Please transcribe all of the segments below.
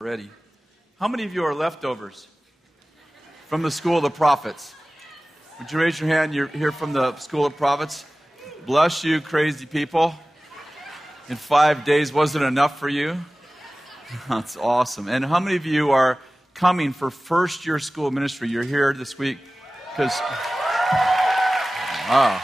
Ready. How many of you are leftovers from the School of the Prophets? Would you raise your hand? You're here from the School of Prophets? Bless you, crazy people. In five days wasn't enough for you? That's awesome. And how many of you are coming for first year school ministry? You're here this week because. Wow.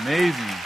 Amazing.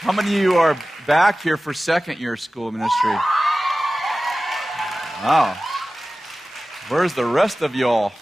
How many of you are back here for second year school ministry? Wow. Where's the rest of y'all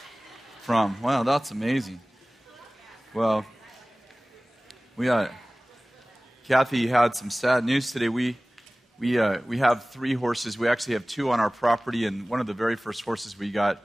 from? Wow, that's amazing. Well, we uh, Kathy had some sad news today. We we uh, we have three horses. We actually have two on our property, and one of the very first horses we got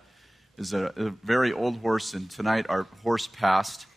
is a, a very old horse. And tonight our horse passed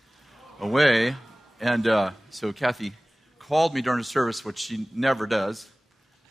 away, and uh, so Kathy called me during the service, which she never does.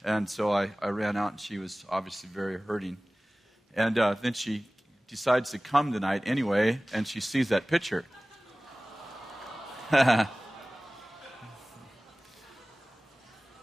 And so I, I ran out, and she was obviously very hurting. And uh, then she decides to come tonight anyway, and she sees that picture. I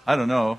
don't know,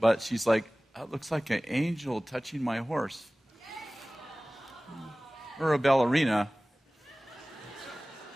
but she's like, that looks like an angel touching my horse. Or a ballerina.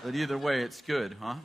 But either way, it's good, huh?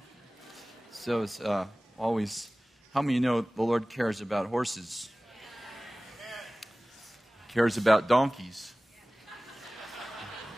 So it's uh, always, how many know the Lord cares about horses? Cares about donkeys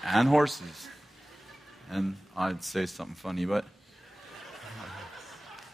and horses. And I'd say something funny, but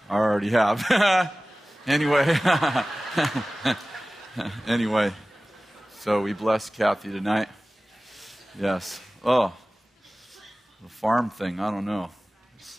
I already have. anyway, anyway, so we bless Kathy tonight. Yes. Oh, the farm thing. I don't know. It's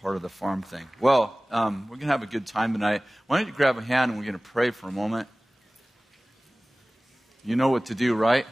part of the farm thing. Well, um, we're going to have a good time tonight. Why don't you grab a hand and we're going to pray for a moment. You know what to do, right?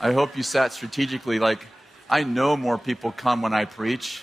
I hope you sat strategically. Like, I know more people come when I preach.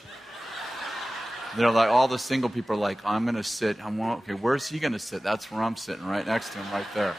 They're like, all the single people are like, I'm going to sit. I'm okay, where's he going to sit? That's where I'm sitting, right next to him, right there.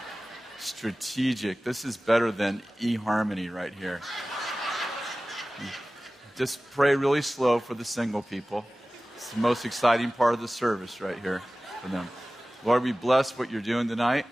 Strategic. This is better than eHarmony right here. Just pray really slow for the single people. It's the most exciting part of the service right here for them. Lord, we bless what you're doing tonight.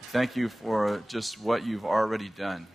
Thank you for just what you've already done,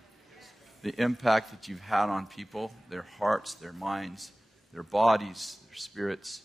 the impact that you've had on people, their hearts, their minds, their bodies, their spirits.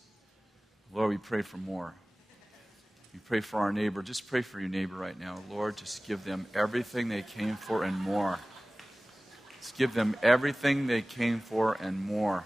Lord, we pray for more. We pray for our neighbor. Just pray for your neighbor right now. Lord, just give them everything they came for and more. Just give them everything they came for and more.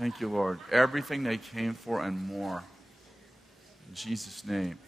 Thank you, Lord. Everything they came for and more. In Jesus' name.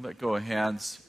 Let go of hands.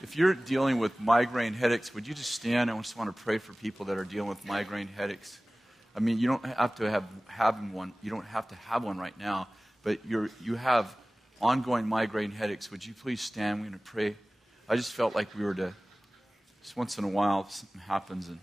If you're dealing with migraine headaches, would you just stand? I just want to pray for people that are dealing with migraine headaches. I mean, you don't have to have having one. You don't have to have one right now, but you're, you have ongoing migraine headaches. Would you please stand? We're going to pray. I just felt like we were to, just once in a while, something happens and,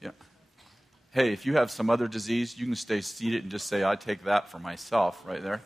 yeah hey, if you have some other disease, you can stay seated and just say, I take that for myself right there.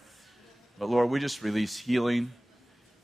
But Lord, we just release healing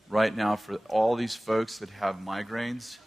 right now for all these folks that have migraines,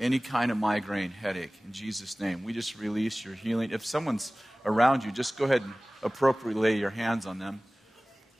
any kind of migraine headache, in Jesus' name. We just release your healing. If someone's around you, just go ahead and appropriately lay your hands on them.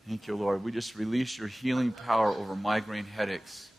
Thank you, Lord. We just release your healing power over migraine headaches.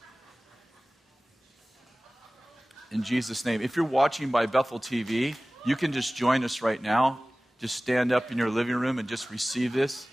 In Jesus' name. If you're watching by Bethel TV, you can just join us right now. Just stand up in your living room and just receive this.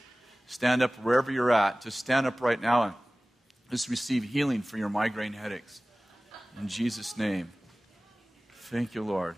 Stand up wherever you're at. Just stand up right now and just receive healing for your migraine headaches. In Jesus' name. Thank you, Lord.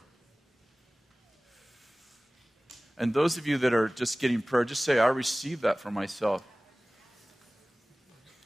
And those of you that are just getting prayer, just say, I receive that for myself.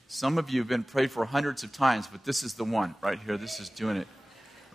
Some of you have been prayed for hundreds of times, but this is the one right here. This is doing it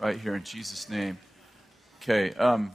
right here in Jesus' name. Okay. Um,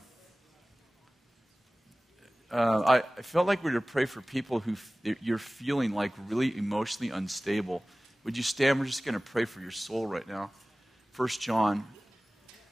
uh, I, felt like we were to pray for people who f- you're feeling like really emotionally unstable. Would you stand? We're just going to pray for your soul right now. First John,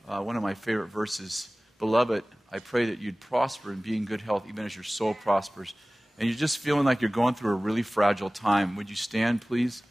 uh, one of my favorite verses. Beloved, I pray that you'd prosper and be in good health, even as your soul prospers. And you're just feeling like you're going through a really fragile time. Would you stand, please?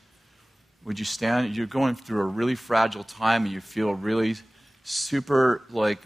Would you stand? You're going through a really fragile time, and you feel really super like,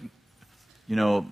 you know,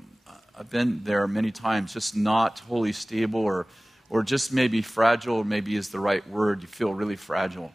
I've been there many times, just not wholly stable or, or just maybe fragile, or maybe is the right word. You feel really fragile.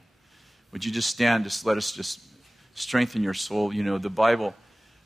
Would you just stand? Just let us just strengthen your soul. You know, the Bible,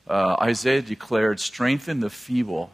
uh, Isaiah declared, strengthen the feeble.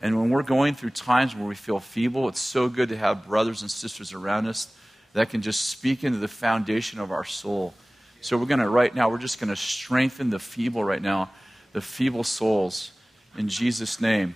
And when we're going through times where we feel feeble, it's so good to have brothers and sisters around us that can just speak into the foundation of our soul. So we're going to, right now, we're just going to strengthen the feeble right now, the feeble souls, in Jesus' name.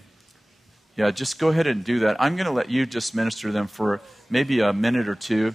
Yeah, just go ahead and do that. I'm going to let you just minister to them for maybe a minute or two.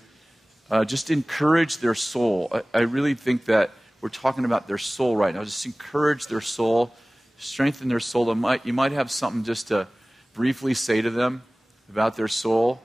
Uh, just encourage their soul. I, I, really think that we're talking about their soul right now. Just encourage their soul, strengthen their soul. Might, you might have something just to briefly say to them about their soul.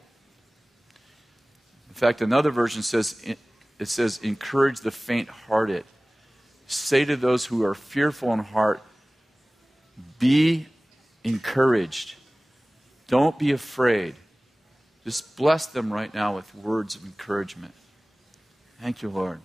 In fact, another version says, it says, encourage the faint hearted. Say to those who are fearful in heart, be encouraged. Don't be afraid. Just bless them right now with words of encouragement. Thank you, Lord.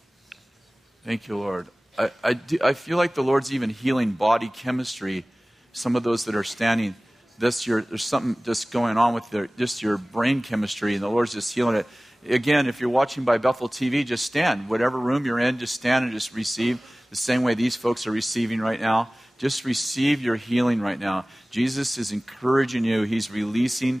Thank you, Lord. I, I, do, I feel like the Lord's even healing body chemistry. Some of those that are standing, this your, there's something just going on with their, just your brain chemistry, and the Lord's just healing it. Again, if you're watching by Bethel TV, just stand. Whatever room you're in, just stand and just receive the same way these folks are receiving right now. Just receive your healing right now. Jesus is encouraging you, He's releasing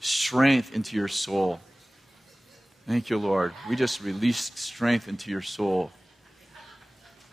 strength into your soul. Thank you, Lord. We just release strength into your soul.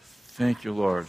Thank you, Lord.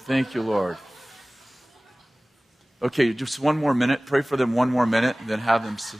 Thank you, Lord. Okay, just one more minute. Pray for them one more minute, and then have them. See.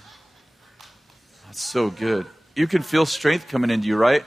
That's so good. You can feel strength coming into you, right?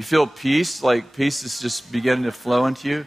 You feel peace, like peace is just beginning to flow into you.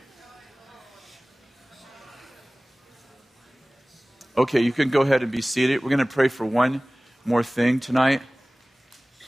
Okay, you can go ahead and be seated. We're going to pray for one more thing tonight.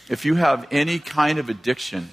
If you have any kind of addiction,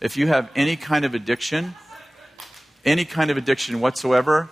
if you have any kind of addiction, any kind of addiction whatsoever,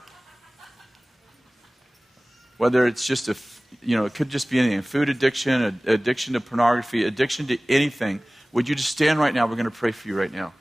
whether it's just a, you know, it could just be anything food addiction, addiction to pornography, addiction to anything would you just stand right now? We're going to pray for you right now.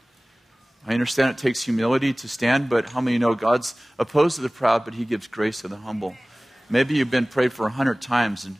I understand it takes humility to stand, but how many know God's opposed to the proud, but He gives grace to the humble? Maybe you've been prayed for a hundred times and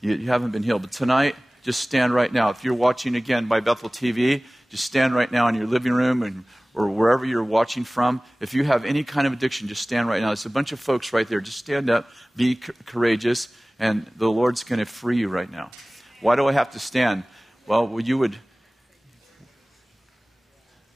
you, you, haven't been healed. But tonight, just stand right now. If you're watching again by Bethel TV, just stand right now in your living room and, or wherever you're watching from. If you have any kind of addiction, just stand right now. There's a bunch of folks right there. Just stand up, be c- courageous, and the Lord's going to free you right now. Why do I have to stand? Well, you would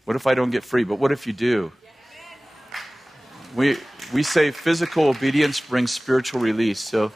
what if I don't get free? But what if you do? We, we say physical obedience brings spiritual release. So,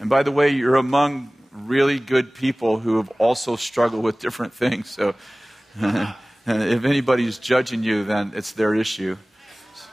and by the way, you're among really good people who have also struggled with different things. So, if anybody's judging you, then it's their issue.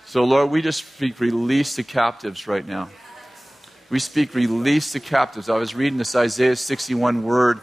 So, Lord, we just speak release to captives right now. We speak release to captives. I was reading this Isaiah 61 word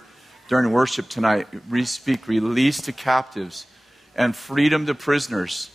during worship tonight. We speak release to captives and freedom to prisoners.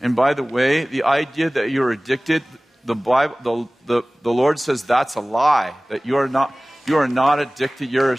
And by the way, the idea that you're addicted, the, Bible, the, the, the Lord says that's a lie, that you are not, you are not addicted. You're,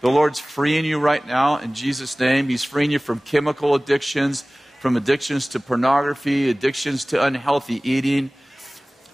the Lord's freeing you right now in Jesus' name. He's freeing you from chemical addictions, from addictions to pornography, addictions to unhealthy eating,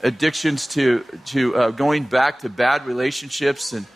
addictions to, to uh, going back to bad relationships. And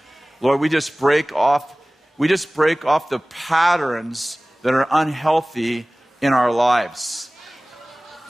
Lord, we just break off, we just break off the patterns that are unhealthy in our lives.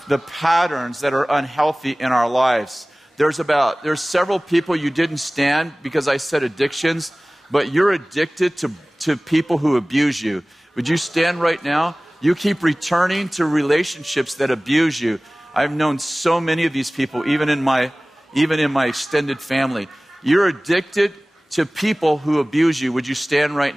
The patterns that are unhealthy in our lives. There's about there's several people you didn't stand because I said addictions, but you're addicted to, to people who abuse you. Would you stand right now? You keep returning to relationships that abuse you. I've known so many of these people, even in my even in my extended family. You're addicted to people who abuse you. Would you stand right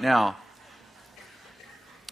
now?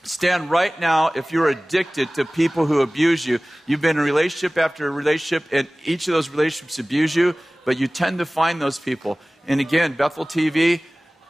Stand right now if you're addicted to people who abuse you. You've been in relationship after relationship, and each of those relationships abuse you, but you tend to find those people. And again, Bethel TV,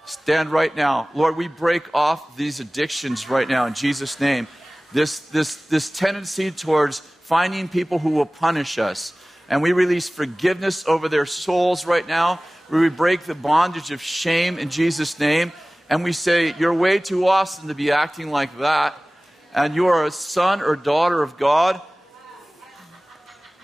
stand right now. Lord, we break off these addictions right now in Jesus' name. This, this, this tendency towards finding people who will punish us. And we release forgiveness over their souls right now. We break the bondage of shame in Jesus' name and we say, You're way too awesome to be acting like that, and you are a son or daughter of God.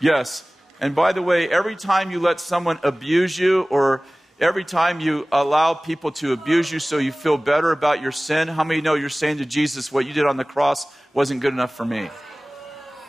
Yes, And by the way, every time you let someone abuse you or every time you allow people to abuse you so you feel better about your sin, how many know you're saying to Jesus, what you did on the cross wasn't good enough for me?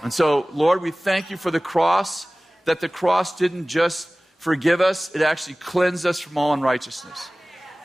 And so, Lord, we thank you for the cross, that the cross didn't just forgive us, it actually cleansed us from all unrighteousness.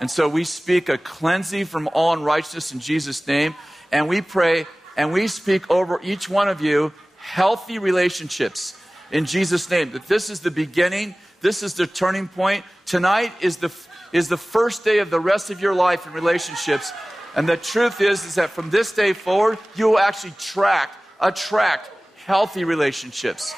And so we speak a cleansing from all unrighteousness in Jesus' name. And we pray and we speak over each one of you healthy relationships in Jesus' name. That this is the beginning, this is the turning point. Tonight is the, is the first day of the rest of your life in relationships. And the truth is, is that from this day forward, you will actually track, attract healthy relationships.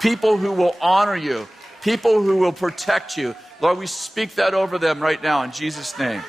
People who will honor you, people who will protect you. Lord, we speak that over them right now in Jesus' name.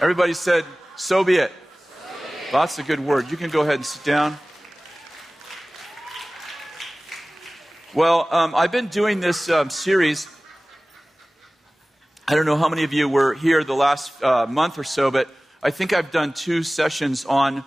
Everybody said, so be it. That's a good word. You can go ahead and sit down. Well, um, I've been doing this um, series. I don't know how many of you were here the last uh, month or so, but I think I've done two sessions on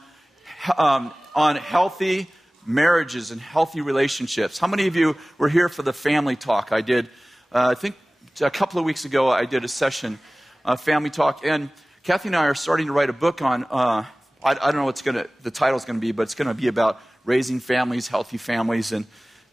um, on healthy marriages and healthy relationships. How many of you were here for the family talk I did? Uh, I think a couple of weeks ago I did a session, uh, family talk, and Kathy and I are starting to write a book on. Uh, I, I, don't know what's to the title's going to be, but it's going to be about raising families, healthy families, and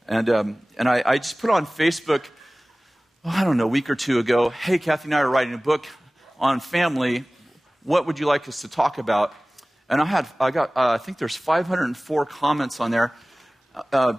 and um, and I, I, just put on Facebook. Oh, I don't know, a week or two ago. Hey, Kathy and I are writing a book on family. What would you like us to talk about? And I had, I got, uh, I think there's 504 comments on there. Uh,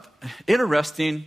interesting,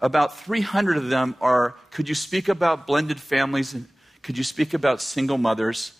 about 300 of them are, could you speak about blended families? And could you speak about single mothers?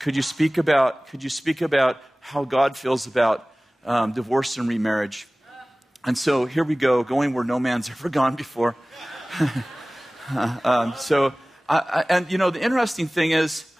Could you speak about, could you speak about how God feels about um, divorce and remarriage? And so here we go, going where no man's ever gone before. um, so, I, I, and you know, the interesting thing is,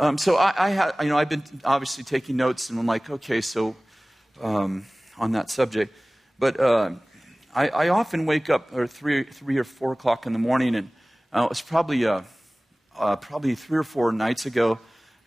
um, so I, I had, you know, I've been obviously taking notes, and I'm like, okay, so um, on that subject, but uh, I, I, often wake up or three, three or four o'clock in the morning, and uh, it was probably uh, uh, probably three or four nights ago.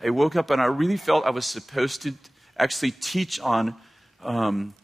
I woke up and I really felt I was supposed to actually teach on um,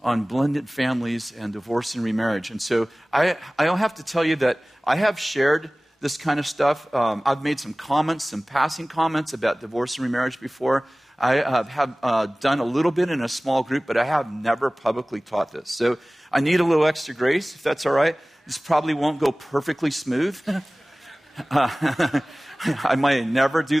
on blended families and divorce and remarriage. And so I, I don't have to tell you that I have shared this kind of stuff. Um, I've made some comments, some passing comments about divorce and remarriage before. I uh, have uh, done a little bit in a small group, but I have never publicly taught this. So I need a little extra grace, if that's all right. This probably won't go perfectly smooth. uh, I might never do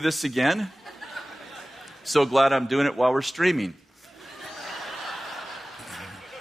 this again. So glad I'm doing it while we're streaming.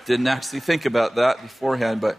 Didn't actually think about that beforehand, but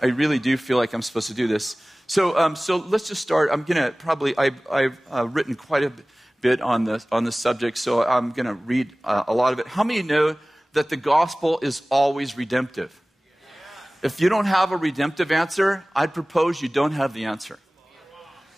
I really do feel like I'm supposed to do this. So, um, so let's just start. I'm going to probably, I've, I've uh, written quite a bit on the, on the subject, so I'm going to read uh, a lot of it. How many know that the gospel is always redemptive? If you don't have a redemptive answer, I'd propose you don't have the answer.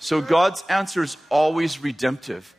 So God's answer is always redemptive.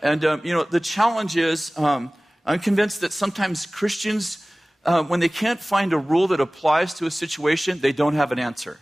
And, um, you know, the challenge is um, I'm convinced that sometimes Christians, uh, when they can't find a rule that applies to a situation, they don't have an answer.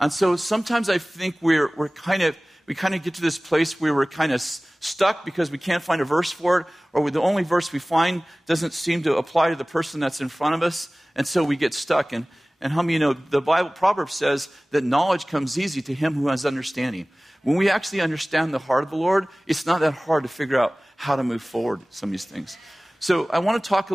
And so sometimes I think we're, we're kind of, we kind of get to this place where we're kind of stuck because we can't find a verse for it, or the only verse we find doesn't seem to apply to the person that's in front of us, and so we get stuck. And, and how many you know the Bible proverb says that knowledge comes easy to him who has understanding. When we actually understand the heart of the Lord, it's not that hard to figure out how to move forward some of these things. So I want to talk a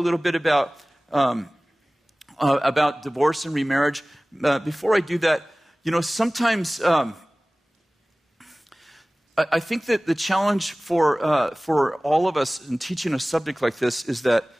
little bit about um, uh, about divorce and remarriage. Uh, before I do that, you know, sometimes um, I, I, think that the challenge for, uh, for all of us in teaching a subject like this is that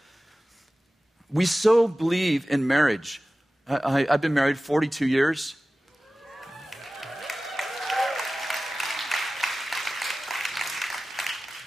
we so believe in marriage. I, have been married 42 years.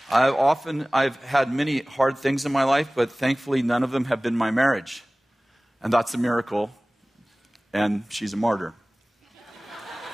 I've often I've had many hard things in my life, but thankfully none of them have been my marriage. And that's a miracle. And she's a martyr.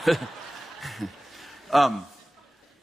um,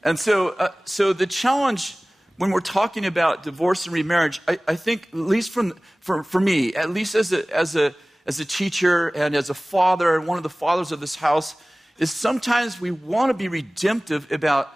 and so, uh, so the challenge when we're talking about divorce and remarriage, I, I think, at least from, for, for me, at least as a, as, a, as a teacher and as a father and one of the fathers of this house, is sometimes we want to be redemptive about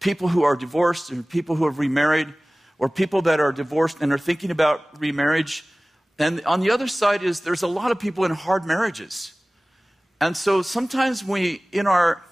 people who are divorced and people who have remarried or people that are divorced and are thinking about remarriage. And on the other side is there's a lot of people in hard marriages. And so sometimes we, in our,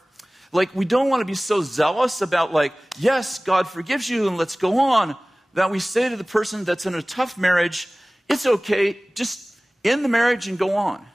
like, we don't want to be so zealous about, like, yes, God forgives you and let's go on, that we say to the person that's in a tough marriage, it's okay, just end the marriage and go on.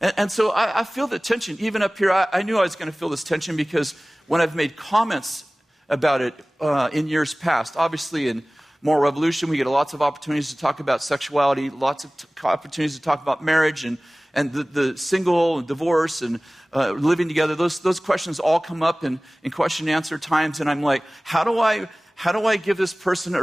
And, and so I, I, feel the tension. Even up here, I, I knew I was going to feel this tension because when I've made comments about it uh, in years past, obviously in Moral Revolution, we get lots of opportunities to talk about sexuality, lots of t- opportunities to talk about marriage and, and the, the single and divorce and uh, living together. Those, those questions all come up in, in question and answer times. And I'm like, how do I how do I give this person a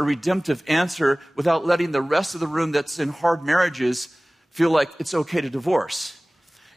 redemptive answer without letting the rest of the room that's in hard marriages feel like it's okay to divorce?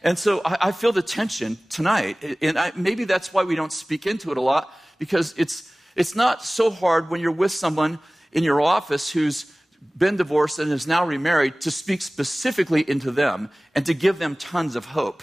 And so I, I feel the tension tonight. And I, maybe that's why we don't speak into it a lot, because it's, it's not so hard when you're with someone in your office who's been divorced and is now remarried to speak specifically into them and to give them tons of hope.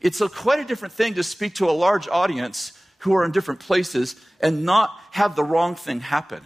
It's a, quite a different thing to speak to a large audience who are in different places and not have the wrong thing happen.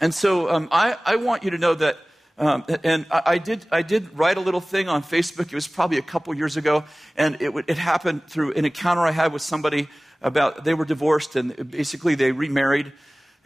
And so um, I, I want you to know that um, and I, I, did, I did write a little thing on Facebook. It was probably a couple years ago. And it, it happened through an encounter I had with somebody about they were divorced and basically they remarried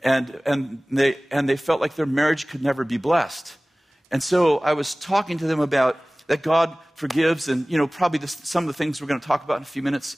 and, and, they, and they felt like their marriage could never be blessed. And so I was talking to them about that God forgives and, you know, probably some of the things we're going to talk about in a few minutes.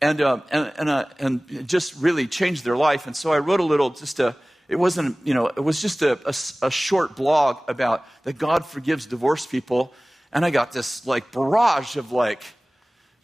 And, uh, and, and, uh, and just really changed their life. And so I wrote a little, just a, it wasn't, you know, it was just a, a, a, short blog about that God forgives divorced people. And I got this like barrage of like,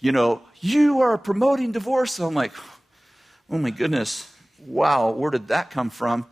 you know, you are promoting divorce. And I'm like, oh my goodness, wow, where did that come from?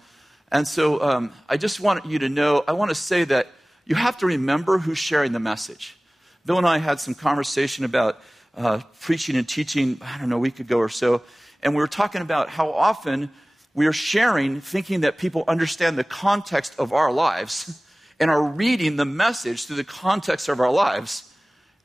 And so um, I just want you to know, I want to say that you have to remember who's sharing the message. Bill and I had some conversation about uh, preaching and teaching, I don't know, a week ago or so. And we were talking about how often we are sharing thinking that people understand the context of our lives and are reading the message through the context of our lives,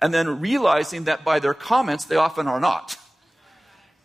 and then realizing that by their comments, they often are not.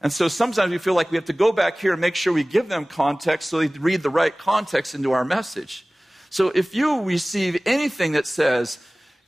And so sometimes we feel like we have to go back here and make sure we give them context so they read the right context into our message. So if you receive anything that says,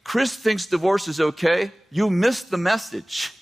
Kris thinks divorce is okay, you missed the message.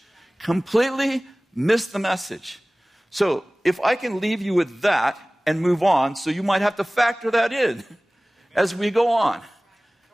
Completely missed the message. So if I can leave you with that and move on, so you might have to factor that in as we go on.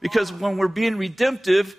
Because when we're being redemptive,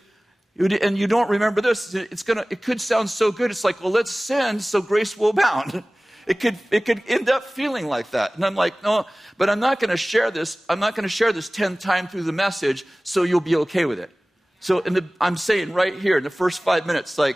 and you don't remember this, it's gonna, it could sound so good. It's like, well, let's sin so grace will abound. It could, it could end up feeling like that. And I'm like, no, but I'm not going to share this. I'm not going to share this 10 times through the message so you'll be okay with it. So the, I'm saying right here in the first five minutes, like,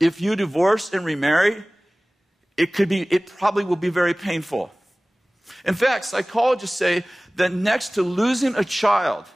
if you divorce and remarry, it could be, it probably will be very painful. In fact, psychologists say that next to losing a child,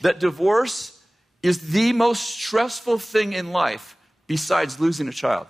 that divorce is the most stressful thing in life besides losing a child.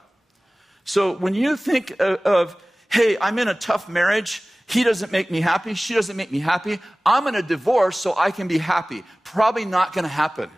So when you think of, of hey, I'm in a tough marriage, he doesn't make me happy, she doesn't make me happy, I'm in a divorce so I can be happy. Probably not going to happen.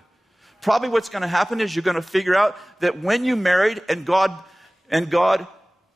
Probably what's going to happen is you're going to figure out that when you married and God and God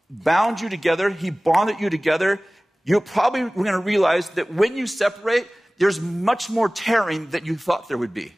bound you together, He bonded you together, you're probably going to realize that when you separate, there's much more tearing than you thought there would be.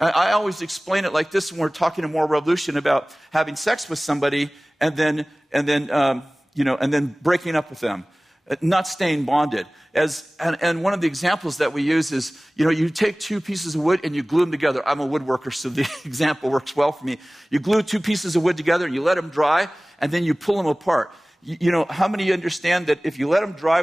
I always explain it like this when we're talking in Moral Revolution about having sex with somebody and then, and then, um, you know, and then breaking up with them, uh, not staying bonded. As, and, and one of the examples that we use is, you know, you take two pieces of wood and you glue them together. I'm a woodworker, so the example works well for me. You glue two pieces of wood together and you let them dry, and then you pull them apart. You, know, how many understand that if you let them dry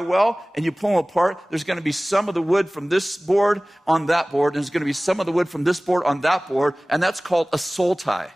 well and you pull them apart, there's going to be some of the wood from this board on that board, and there's going to be some of the wood from this board on that board, and that's called a soul tie.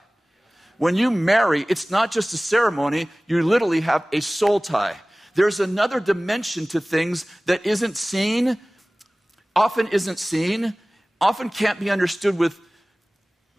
When you marry, it's not just a ceremony, you literally have a soul tie. There's another dimension to things that isn't seen, often isn't seen, often can't be understood with,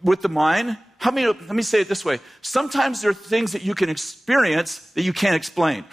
with the mind, how many, let me say it this way. Sometimes there are things that you can experience that you can't explain.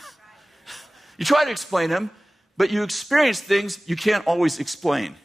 you try to explain them, but you experience things you can't always explain.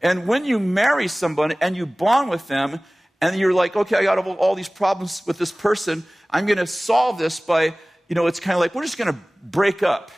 And when you marry somebody and you bond with them, and you're like, okay, I got all these problems with this person, I'm going to solve this by, you know, it's kind of like, we're just going to break up.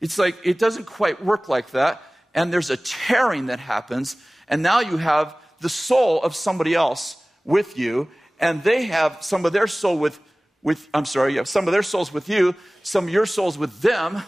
It's like, it doesn't quite work like that. And there's a tearing that happens, and now you have the soul of somebody else with you, and they have some of their soul with, with I'm sorry, you have some of their souls with you, some of your souls with them,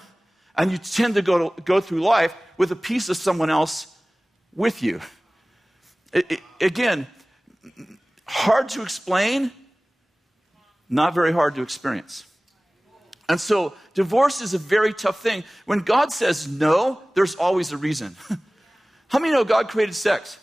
and you tend to go, to, go through life with a piece of someone else with you. It, it, again, hard to explain, not very hard to experience. And so, divorce is a very tough thing. When God says no, there's always a reason. How many know God created sex?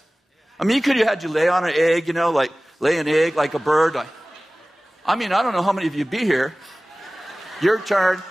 I mean, He could have had you lay on an egg, you know, like lay an egg like a bird. Like, I mean, I don't know how many of you be here. Your turn.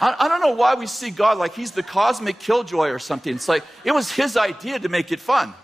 I, I don't know why we see God like He's the cosmic killjoy or something. It's like it was His idea to make it fun.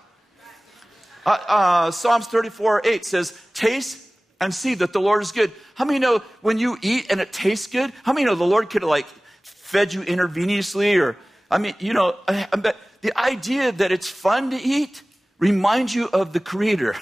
Uh, uh, Psalms 34 8 says, Taste and see that the Lord is good. How many know when you eat and it tastes good? How many know the Lord could have like fed you intravenously or, I mean, you know, but the idea that it's fun to eat reminds you of the Creator.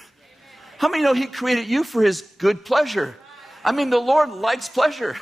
How many know He created you for His good pleasure? I mean, the Lord likes pleasure.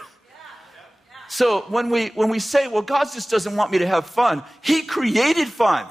So when we, when we say, well, God just doesn't want me to have fun, He created fun.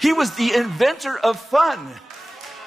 He was the inventor of fun.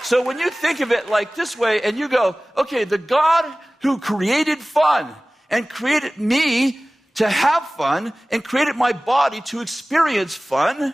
So when you think of it like this way and you go, okay, the God who created fun and created me to have fun and created my body to experience fun,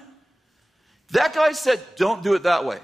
that guy said, don't do it that way.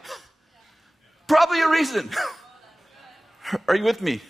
Probably a reason. Are you with me?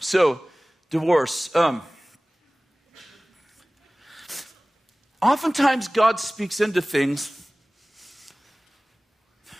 So, divorce. Um, oftentimes, God speaks into things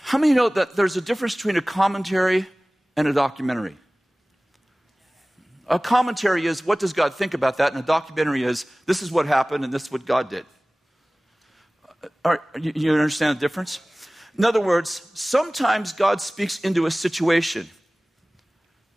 how many know that there's a difference between a commentary and a documentary? A commentary is what does God think about that, and a documentary is this is what happened and this is what God did. Are, you, you understand the difference? In other words, sometimes God speaks into a situation.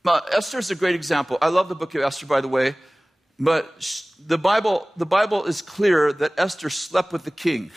Uh, Esther is a great example. I love the book of Esther, by the way, but the Bible, the Bible is clear that Esther slept with the king.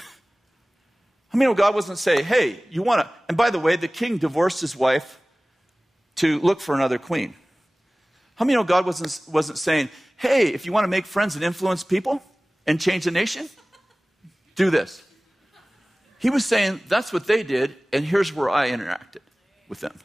I mean, God wasn't saying, hey, you want to. And by the way, the king divorced his wife to look for another queen. How many know God wasn't, wasn't saying, hey, if you want to make friends and influence people and change the nation, do this? He was saying, that's what they did, and here's where I interacted with them.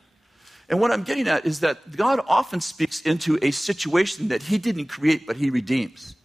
And what I'm getting at is that God often speaks into a situation that He didn't create, but He redeems.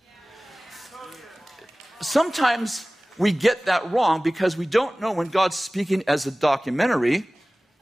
Sometimes we get that wrong because we don't know when God's speaking as a documentary,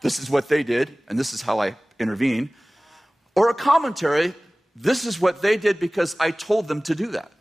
this is what they did, and this is how I intervene, or a commentary, this is what they did because I told them to do that.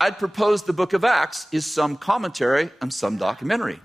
I'd propose the book of Acts is some commentary and some documentary.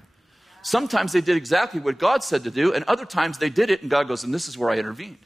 Sometimes they did exactly what God said to do, and other times they did it, and God goes, and this is where I intervened.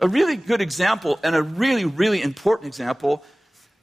A really good example, and a really, really important example,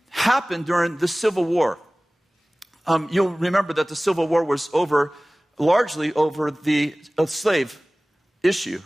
happened during the Civil War. Um, you'll remember that the Civil War was over largely over the slave issue.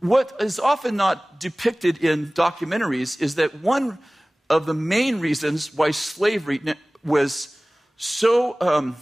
What is often not depicted in documentaries is that one of the main reasons why slavery was so um,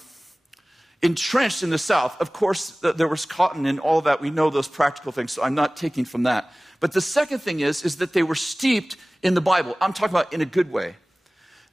entrenched in the South, of course, there was cotton and all that. We know those practical things, so I'm not taking from that. But the second thing is, is that they were steeped in the Bible. I'm talking about in a good way.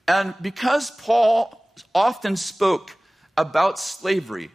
And because Paul often spoke about slavery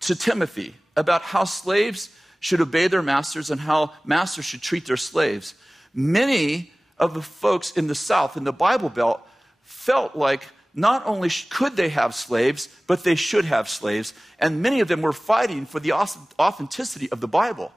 to Timothy, about how slaves should obey their masters and how masters should treat their slaves. Many of the folks in the South, in the Bible Belt, felt like not only could they have slaves, but they should have slaves. And many of them were fighting for the authenticity of the Bible.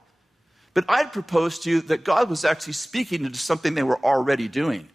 But I'd propose to you that God was actually speaking into something they were already doing.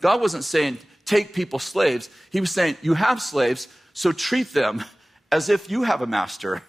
God wasn't saying, take people slaves. He was saying, You have slaves, so treat them as if you have a master.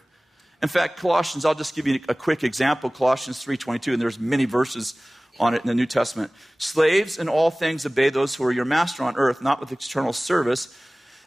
In fact, Colossians, I'll just give you a quick example, Colossians 3:22, and there's many verses on it in the New Testament. Slaves in all things obey those who are your master on earth, not with external service,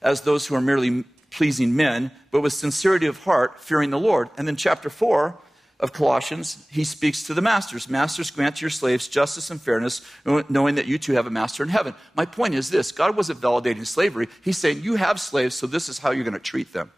as those who are merely pleasing men, but with sincerity of heart, fearing the Lord. And then chapter 4, of Colossians, he speaks to the masters. Masters, grant to your slaves justice and fairness, knowing that you too have a master in heaven. My point is this God wasn't validating slavery. He's saying, You have slaves, so this is how you're going to treat them.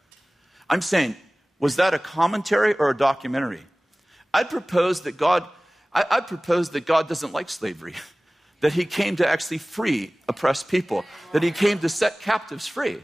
I'm saying, was that a commentary or a documentary? I'd propose that God, I, I propose that God doesn't like slavery, that he came to actually free oppressed people, that he came to set captives free.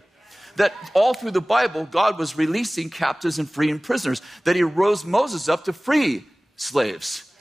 that all through the Bible, God was releasing captives and freeing prisoners, that He rose Moses up to free slaves.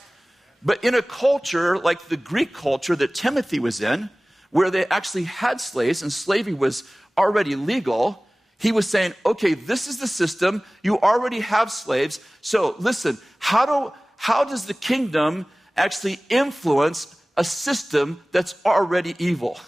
But in a culture like the Greek culture that Timothy was in, where they actually had slaves and slavery was already legal, he was saying, okay, this is the system. You already have slaves. So listen, how, do, how does the kingdom actually influence a system that's already evil?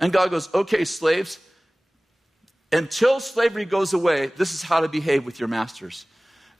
And God goes, okay, slaves, until slavery goes away, this is how to behave with your masters.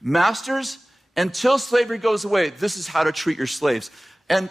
Masters, until slavery goes away, this is how to treat your slaves. And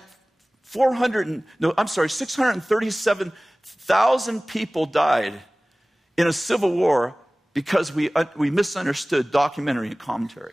400, no, I'm sorry, 637,000 people died in a civil war because we, uh, we misunderstood documentary and commentary.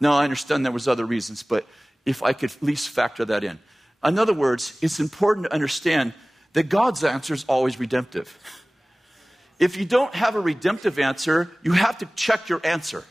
Now, I understand there was other reasons, but if I could at least factor that in. In other words, it's important to understand that God's answer is always redemptive. If you don't have a redemptive answer, you have to check your answer.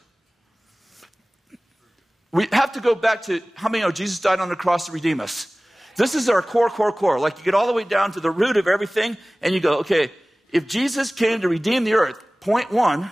We have to go back to how many know Jesus died on the cross to redeem us? This is our core, core, core. Like you get all the way down to the root of everything, and you go, okay, if Jesus came to redeem the earth, point one,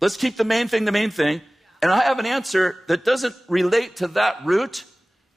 let's keep the main thing the main thing, and I have an answer that doesn't relate to that root,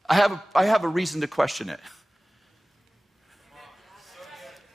I have a, I have a reason to question it.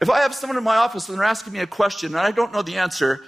If I have someone in my office and they're asking me a question and I don't know the answer,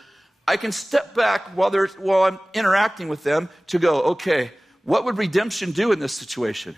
I can step back while, they're, while I'm interacting with them to go, okay, what would redemption do in this situation?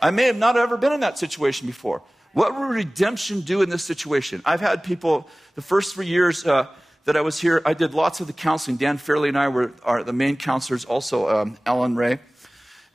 I may have not ever been in that situation before. What would redemption do in this situation? I've had people, the first three years uh, that I was here, I did lots of the counseling. Dann Farrelly and I were are the main counselors, also um, Alan Ray.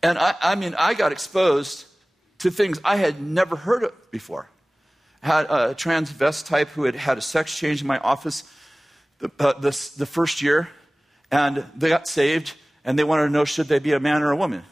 And I, I mean, I got exposed to things I had never heard of before. Had a transvestite type who had had a sex change in my office the, uh, this, the first year, and they got saved, and they wanted to know should they be a man or a woman.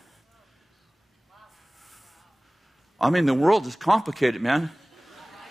I mean, the world is complicated, man.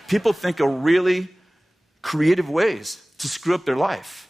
People think of really creative ways to screw up their life.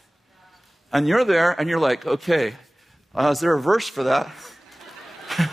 And you're there and you're like, okay, uh, is there a verse for that?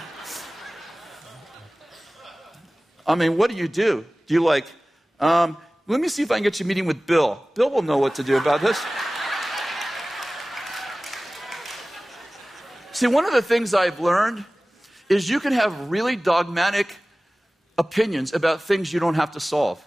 I mean, what do you do? Do you like, um, let me see if I can get you a meeting with Bill. Bill will know what to do about this. see, one of the things I've learned is you can have really dogmatic opinions about things you don't have to solve.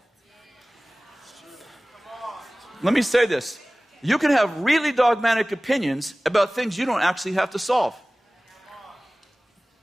Let me say this you can have really dogmatic opinions about things you don't actually have to solve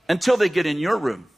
until they get in your room,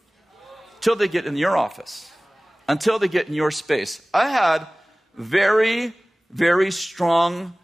until they get in your office, until they get in your space. I had very, very strong.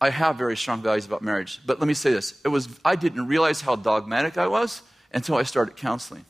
I have very strong values about marriage, but let me say this: it was I didn't realize how dogmatic I was until I started counseling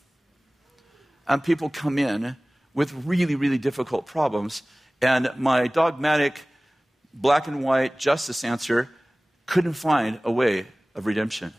and people come in with really, really difficult problems. And my dogmatic black and white justice answer couldn't find a way of redemption.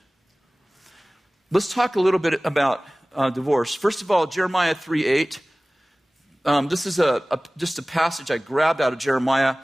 Let's talk a little bit about uh, divorce. First of all, Jeremiah 3 8. Um, this is a, a, just a passage I grabbed out of Jeremiah.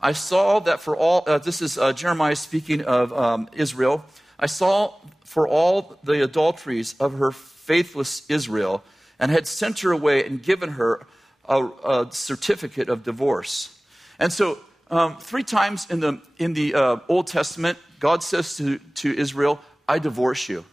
I saw that for all, uh, this is uh, Jeremiah speaking of um, Israel. I saw for all the adulteries of her faithless Israel and had sent her away and given her a, a certificate of divorce. And so, um, three times in the, in the uh, Old Testament, God says to, to Israel, I divorce you.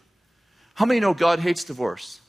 How many know God hates divorce?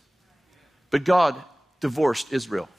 But God divorced Israel.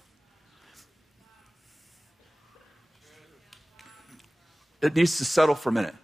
It needs to settle for a minute.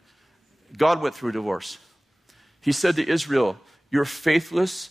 God went through divorce. He said to Israel, You're faithless,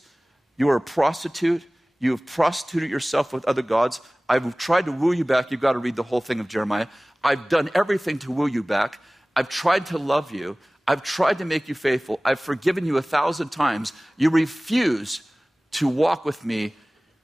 you are a prostitute, you have prostituted yourself with other gods. I've tried to woo you back. You've got to read the whole thing of Jeremiah. I've done everything to woo you back. I've tried to love you. I've tried to make you faithful. I've forgiven you a thousand times. You refuse to walk with me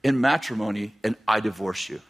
in matrimony, and I divorce you.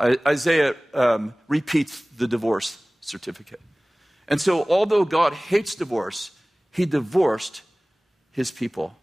Isaiah um, repeats the divorce certificate. And so, although God hates divorce, he divorced his people.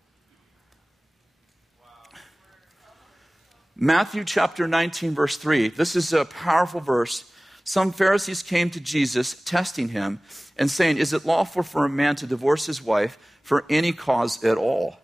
Matthew chapter 19, verse 3. This is a powerful verse. Some Pharisees came to Jesus, testing him, and saying, Is it lawful for a man to divorce his wife for any cause at all?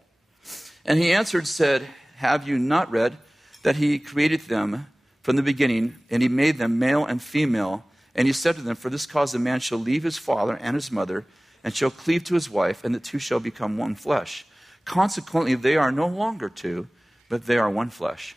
And he answered, said, Have you not read that he created them from the beginning, and he made them male and female, And he said to them, For this cause a man shall leave his father and his mother, and shall cleave to his wife, and the two shall become one flesh. Consequently, they are no longer two, but they are one flesh.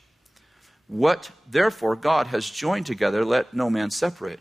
What therefore God has joined together, let no man separate.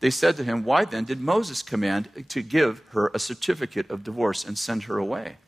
They said to him, Why then did Moses command to give her a certificate of divorce and send her away?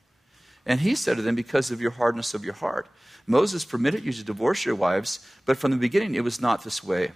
And he said to them, Because of your hardness of your heart. Moses permitted you to divorce your wives, but from the beginning it was not this way.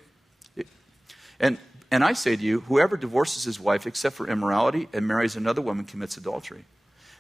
And, and I say to you, whoever divorces his wife except for immorality and marries another woman commits adultery.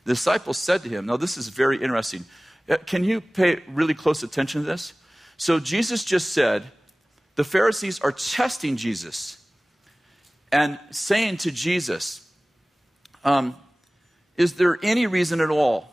The disciples said to him, Now this is very interesting. Uh, can you pay really close attention to this? So Jesus just said, the Pharisees are testing Jesus and saying to Jesus, um, Is there any reason at all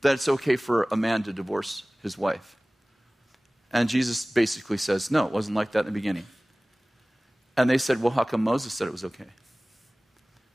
that it's okay for a man to divorce his wife? And Jesus basically says, No, it wasn't like that in the beginning. And they said, Well, how come Moses said it was okay?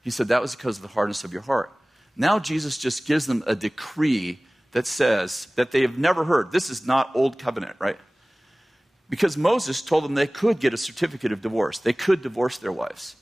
He said, That was because of the hardness of your heart. Now Jesus just gives them a decree that says that they have never heard. This is not Old Covenant, right? Because Moses told them they could get a certificate of divorce, they could divorce their wives.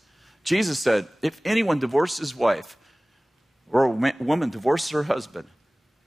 Jesus said, if anyone divorces his wife or a woman divorces her husband,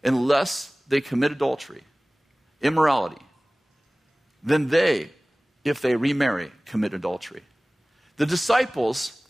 unless they commit adultery, immorality, then they, if they remarry, commit adultery. The disciples,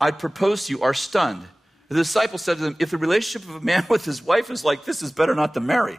I propose to you, are stunned the disciple said to them, If the relationship of a man with his wife is like this, it's better not to marry.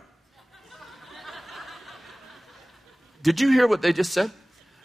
Did you hear what they just said?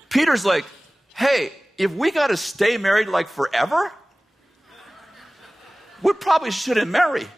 Peter's like, Hey, if we got to stay married like forever, we probably shouldn't marry.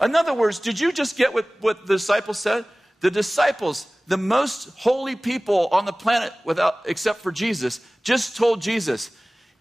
In other words, did you just get what, what the disciples said? The disciples, the most holy people on the planet without, except for Jesus, just told Jesus,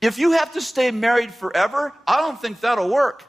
if you have to stay married forever, I don't think that'll work.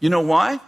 You know why?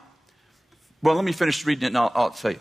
Well, let me finish reading it and I'll, I'll tell you.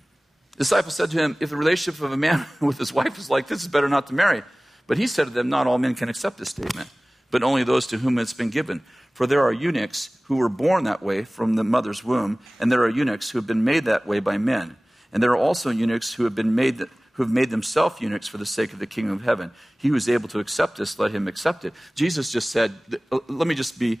The disciple said to him, If the relationship of a man with his wife is like this, it's better not to marry. But he said to them, Not all men can accept this statement, but only those to whom it's been given. For there are eunuchs who were born that way from the mother's womb, and there are eunuchs who have been made that way by men. And there are also eunuchs who have been made who have made themselves eunuchs for the sake of the kingdom of heaven. He was able to accept this, let him accept it. Jesus just said, uh, let me just be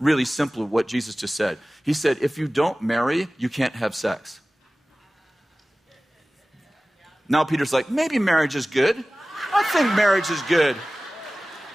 really simple what Jesus just said. He said, if you don't marry, you can't have sex. Now Peter's like, maybe marriage is good. I think marriage is good.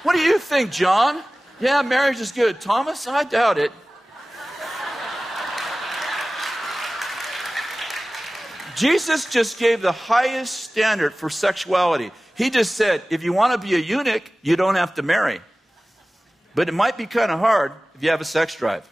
What do you think, John? Yeah, marriage is good. Thomas, I doubt it. Jesus just gave the highest standard for sexuality. He just said, if you want to be a eunuch, you don't have to marry. But it might be kind of hard if you have a sex drive.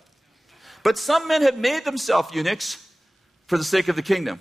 But some men have made themselves eunuchs for the sake of the kingdom.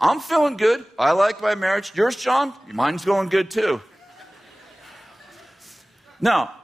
I'm feeling good. I like my marriage. Yours, John? Mine's going good too. Now,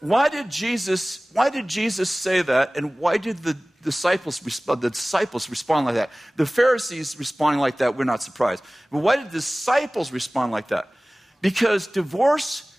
why did Jesus why did Jesus say that and why did the disciples, the disciples respond like that. The Pharisees responding like that, we're not surprised. But why did the disciples respond like that? Because divorce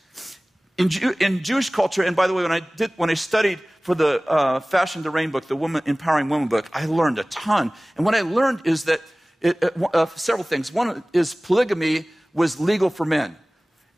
in, Jew, in Jewish culture, and by the way, when I, did, when I studied for the uh, Fashioned to Reign book, the woman, Empowering Women book, I learned a ton. And what I learned is that it, uh, several things. One is polygamy was legal for men.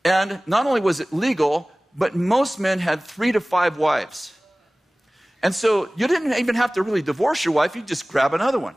And not only was it legal, but most men had three to five wives. And so you didn't even have to really divorce your wife, you just grab another one.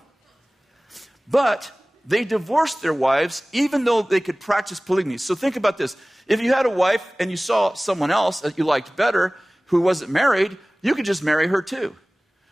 But they divorced their wives even though they could practice polygamy. So think about this. If you had a wife and you saw someone else that you liked better who wasn't married, you could just marry her too.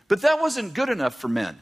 But that wasn't good enough for men.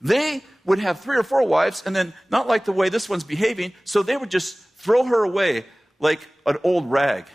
They would have three or four wives and then not like the way this one's behaving, so they would just throw her away like an old rag.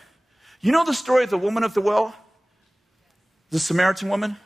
You know the story of the woman of the well? The Samaritan woman?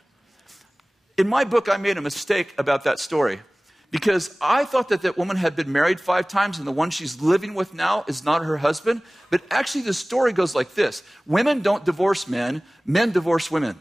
In my book, I made a mistake about that story because I thought that that woman had been married five times and the one she's living with now is not her husband. But actually, the story goes like this Women don't divorce men, men divorce women.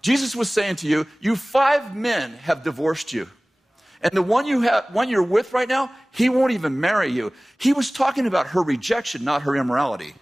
Jesus was saying to you, You five men have divorced you. And the one, you have, one you're with right now, he won't even marry you. He was talking about her rejection, not her immorality.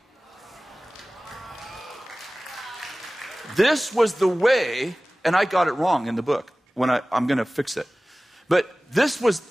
This was the way and I got it wrong in the book when I, I'm going to fix it. But this was,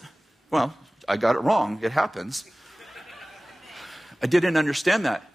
well, I got it wrong. It happens. I didn't understand that.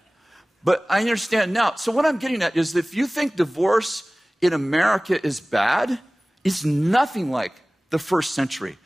But I understand now. So, what I'm getting at is if you think divorce in America is bad, it's nothing like the first century.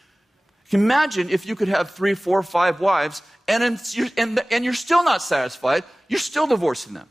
Imagine if you could have three, four, five wives and, and, and you're still not satisfied, you're still divorcing them.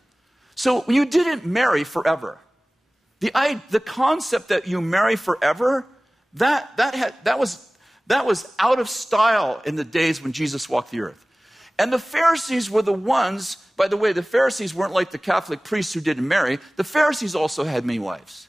So you didn't marry forever. The, I, the concept that you marry forever, that, that, had, that, was, that was out of style in the days when Jesus walked the earth. And the Pharisees were the ones, by the way, the Pharisees weren't like the Catholic priests who didn't marry. The Pharisees also had many wives.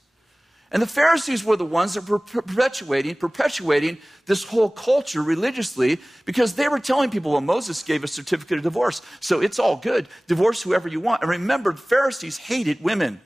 And the Pharisees were the ones that were perpetuating, perpetuating this whole culture religiously because they were telling people, well, Moses gave a certificate of divorce, so it's all good. Divorce whoever you want. And remember, Pharisees hated women.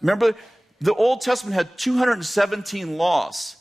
Remember, the Old Testament had 217 laws.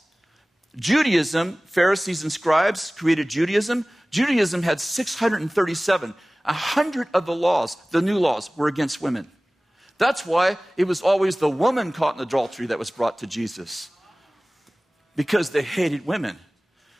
Judaism, Pharisees and scribes created Judaism. Judaism had 637. A hundred of the laws, the new laws, were against women. That's why it was always the woman caught in adultery that was brought to Jesus, because they hated women.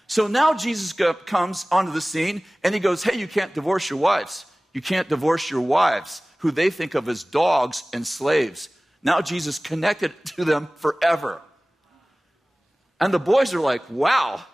So now Jesus comes onto the scene and he goes, Hey, you can't divorce your wives. You can't divorce your wives, who they think of as dogs and slaves. Now Jesus connected to them forever. And the boys are like, Wow.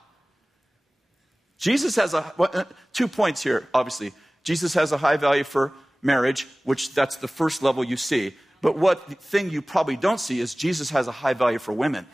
Jesus has a, uh, two points here, obviously. Jesus has a high value for marriage, which that's the first level you see. But what thing you probably don't see is Jesus has a high value for women.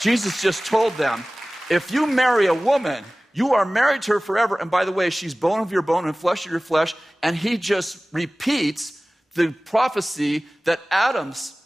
Jesus just told them, if you marry a woman, you are married to her forever. And by the way, she's bone of your bone and flesh of your flesh. And he just repeats the prophecy that Adam's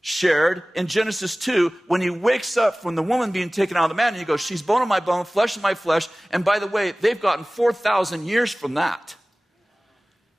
shared in Genesis 2 when he wakes up from the woman being taken out of the man and he goes, She's bone of my bone, flesh of my flesh. And by the way, they've gotten 4,000 years from that.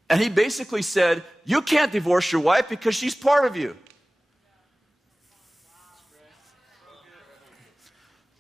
And he basically said, You can't divorce your wife because she's part of you.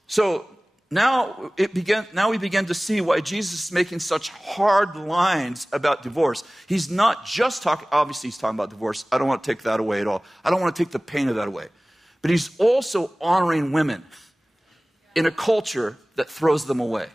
So now, it began, now we begin to see why Jesus is making such hard lines about divorce. He's not just talking, obviously, he's talking about divorce. I don't want to take that away at all. I don't want to take the pain of that away. But he's also honoring women in a culture that throws them away.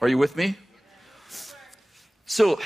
Are you with me? So,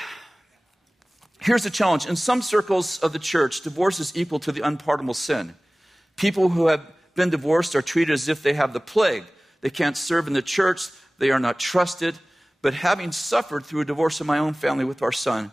here's the challenge. In some circles of the church, divorce is equal to the unpardonable sin. People who have been divorced are treated as if they have the plague they can't serve in the church. They are not trusted. But having suffered through a divorce in my own family with our son,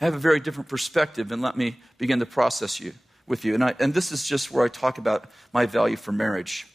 I have a very different perspective, and let me begin to process you with you. And, I, and this is just where I talk about my value for marriage.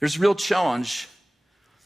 There's a real challenge.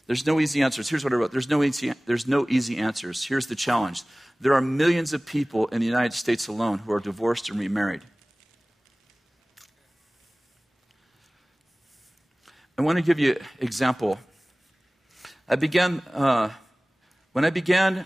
There's no easy answers. Here's what I wrote. There's no easy, there's no easy answers. Here's the challenge. There are millions of people in the United States alone who are divorced and remarried. I want to give you an example. I began, uh, when I began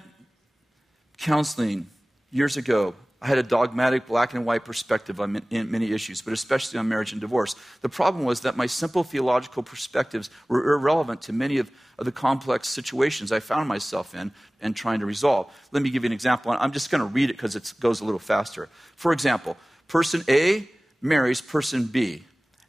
counseling years ago, I had a dogmatic black and white perspective on many issues, but especially on marriage and divorce. The problem was that my simple theological perspectives were irrelevant to many of, of the complex situations I found myself in and trying to resolve. Let me give you an example. I'm just going to read it because it goes a little faster. For example, person A marries person B,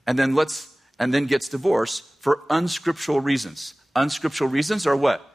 and then let's and then gets divorced for unscriptural reasons. Unscriptural reasons are what?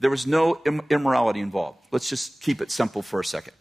There was no immorality involved. Let's just keep it simple for a second.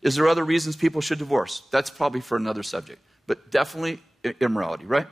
Is there other reasons people should divorce? That's probably for another subject, but definitely immorality, right?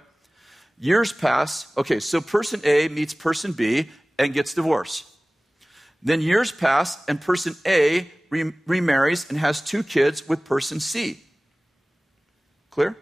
Years pass. Okay, so person A meets person B and gets divorced. Then years pass, and person A remarries and has two kids with person C. Clear?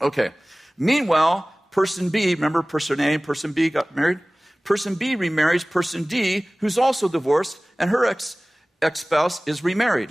Okay. Meanwhile, Person B, remember person A and person B got married? Person B remarries person D, who's also divorced, and her ex spouse is remarried.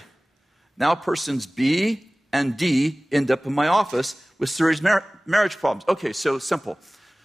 Now, persons B and D end up in my office with serious mar- marriage problems. Okay, so simple.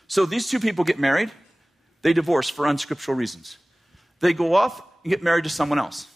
So these two people get married, they divorce for unscriptural reasons. They go off and get married to someone else.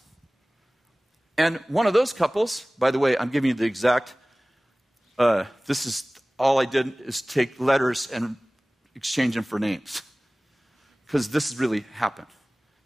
And one of those couples, by the way, I'm giving you the exact, uh, this is all I did is take letters and exchange them for names. Because this really happened.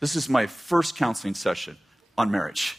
This is my first counseling session on marriage.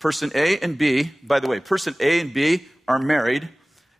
Person A and B, by the way, person A and B are married,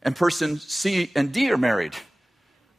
and person C and D are married.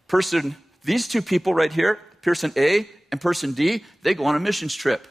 Person, these two people right here, person A and person D, they go on a missions trip.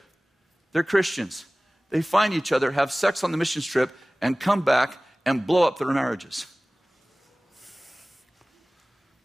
They're Christians. They find each other, have sex on the missions trip, and come back and blow up their marriages.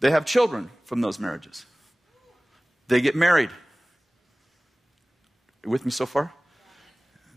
They have children from those marriages. They get married. with me so far?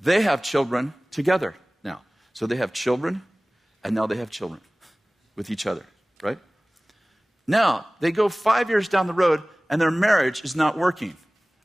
They have children together now. So they have children, and now they have children with each other, right? Now, they go five years down the road, and their marriage is not working.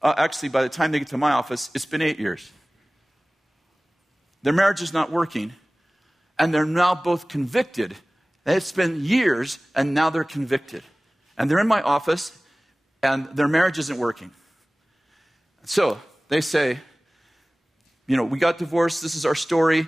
Uh, actually, by the time they get to my office, it's been eight years. Their marriage is not working, and they're now both convicted. It's been years, and now they're convicted. And they're in my office, and their marriage isn't working. So they say, You know, we got divorced. This is our story.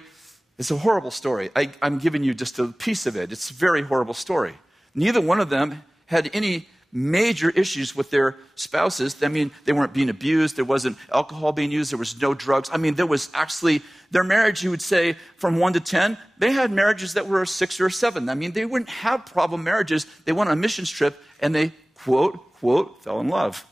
It's a horrible story. I, I'm giving you just a piece of it. It's a very horrible story. Neither one of them had any major issues with their spouses. I mean, they weren't being abused, there wasn't alcohol being used, there was no drugs. I mean, there was actually their marriage, you would say, from one to 10, they had marriages that were six or seven. I mean, they wouldn't have problem marriages. They went on a missions trip and they, quote, quote, fell in love.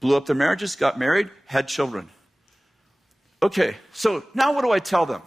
Blew up their marriages, got married, had children. Okay, so now what do I tell them?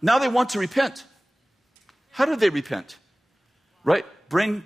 Now they want to repent. How do they repent? Right? Bring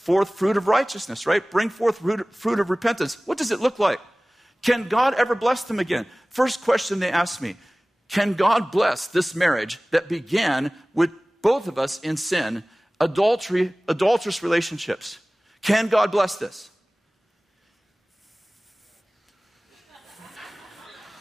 forth fruit of righteousness, right? Bring forth fruit of repentance. What does it look like? Can God ever bless them again? First question they asked me Can God bless this marriage that began with both of us in sin, adultery, adulterous relationships? Can God bless this?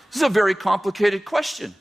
This is a very complicated question.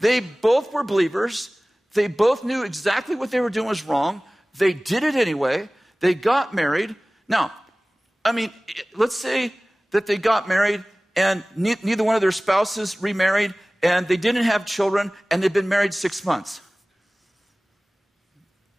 They both were believers. They both knew exactly what they were doing was wrong. They did it anyway. They got married. Now, I mean, let's say that they got married and ne- neither one of their spouses remarried and they didn't have children and they've been married six months.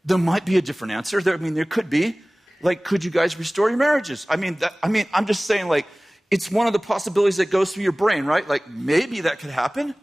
There might be a different answer. There, I mean, there could be. Like, could you guys restore your marriages? I mean, that, I mean, I'm just saying, like, it's one of the possibilities that goes through your brain, right? Like, maybe that could happen.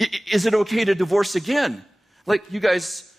I, is it okay to divorce again? Like, you guys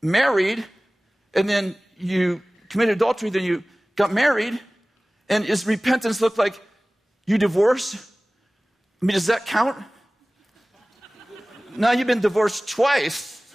married, and then you committed adultery, then you got married, and is repentance look like you divorce? I mean, does that count? Now you've been divorced twice.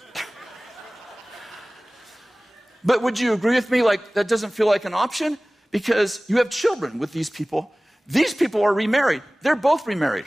but would you agree with me like that doesn't feel like an option? Because you have children with these people. These people are remarried. They're both remarried.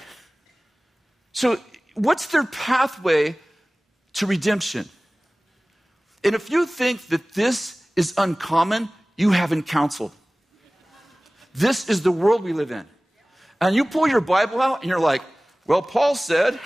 So, what's their pathway to redemption? And if you think that this is uncommon, you haven't counseled. This is the world we live in. And you pull your Bible out and you're like, well, Paul said,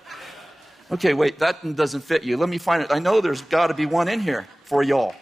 okay, wait, that doesn't fit you. Let me find it. I know there's got to be one in here for y'all.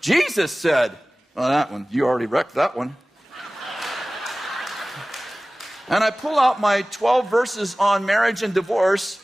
Jesus said, well, that one, you already wrecked that one. and I pull out my 12 verses on marriage and divorce,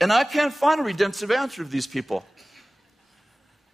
and I can't find a redemptive answer of these people.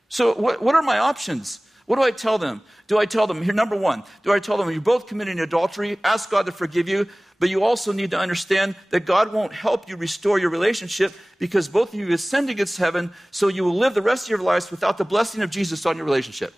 So, what, what are my options? What do I tell them? Do I tell them, here, number one, do I tell them, you're both committing adultery, ask God to forgive you, but you also need to understand that God won't help you restore your relationship because both of you ascend against heaven, so you will live the rest of your lives without the blessing of Jesus on your relationship.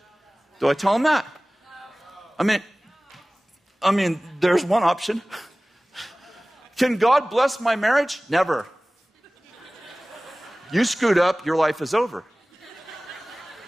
Do I tell them that? I mean, I mean, there's one option. Can God bless my marriage? Never. You screwed up, your life is over.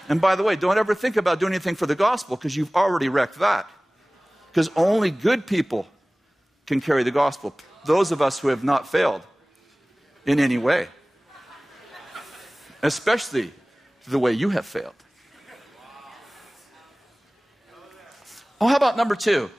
And by the way, don't ever think about doing anything for the gospel because you've already wrecked that. Because only good people can carry the gospel. Those of us who have not failed in any way, especially the way you have failed. Oh, how about number two?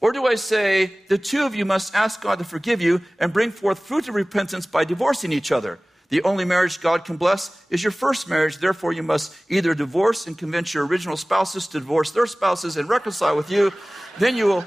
Or do I say, the two of you must ask God to forgive you and bring forth fruit of repentance by divorcing each other? The only marriage God can bless is your first marriage. Therefore, you must either divorce and convince your original spouses to divorce their spouses and reconcile with you. Then you will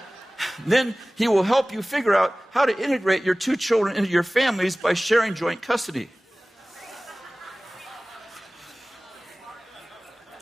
then he will help you figure out how to integrate your two children into your families by sharing joint custody.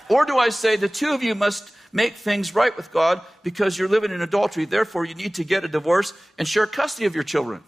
Or do I say the two of you must make things right with God because you're living in adultery, therefore you need to get a divorce and share custody of your children?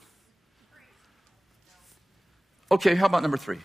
Okay, how about number three?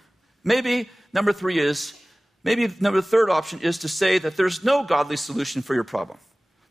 Maybe number three is, maybe number third option is to say that there's no godly solution for your problem.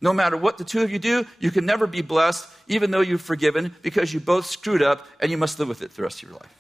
No matter what the two of you do, you can never be blessed, even though you've forgiven, because you both screwed up and you must live with it the rest of your life.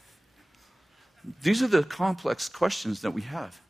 These are the complex questions that we have.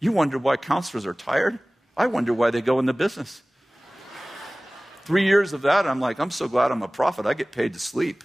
You wonder why counselors are tired? I wonder why they go in the business. Three years of that, I'm like, I'm so glad I'm a prophet. I get paid to sleep.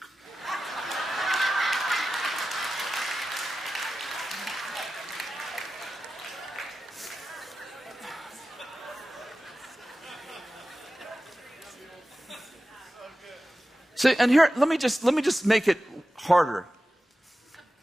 See, and here, let me just let me just make it harder.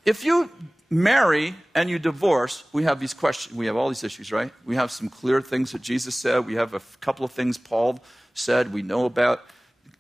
If you marry and you divorce, we have these questions. We have all these issues, right? We have some clear things that Jesus said. We have a couple of things Paul said. We know about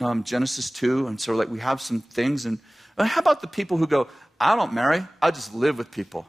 um, Genesis 2. And so, like, we have some things. And how about the people who go, I don't marry, I just live with people?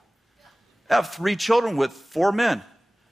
I have three children with four men.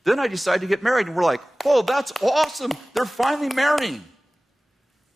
Then I decide to get married. And we're like, oh, that's awesome. They're finally marrying.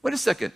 Wait a second.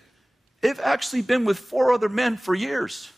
They've actually been with four other men for years.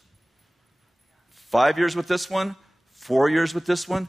Five years with this one, four years with this one,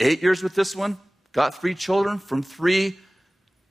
eight years with this one, got three children from three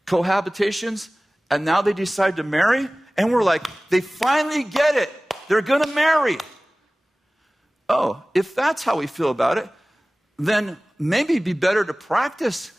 cohabitations, and now they decide to marry. And we're like, they finally get it. They're going to marry. Oh, if that's how we feel about it, then maybe it'd be better to practice.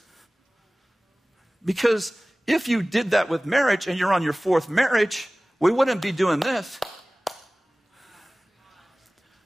Because if you did that with marriage and you're on your fourth marriage, we wouldn't be doing this.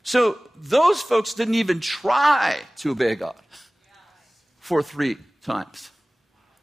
So those folks didn't even try to obey God for three times.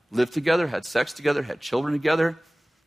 Lived together, had sex together, had children together,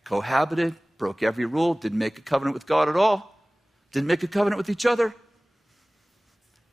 cohabited, broke every rule, didn't make a covenant with God at all, didn't make a covenant with each other.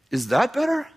Is that better?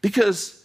Because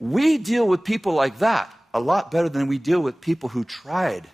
we deal with people like that a lot better than we deal with people who tried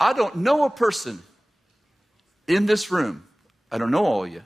I don't know a person in this room, I don't know all of you,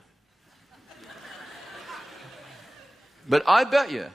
but I bet you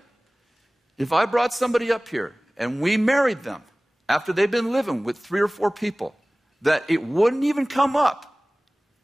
if I brought somebody up here and we married them after they've been living with three or four people, that it wouldn't even come up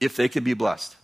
if they could be blessed.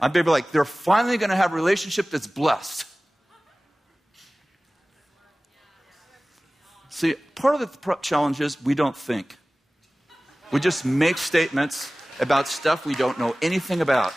I'd be like, they're finally going to have a relationship that's blessed. See, part of the challenge is we don't think. We just make statements about stuff we don't know anything about.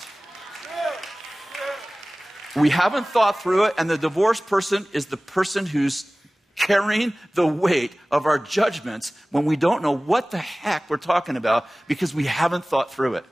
We haven't thought through it, and the divorced person is the person who's carrying the weight of our judgments when we don't know what the heck we're talking about because we haven't thought through it.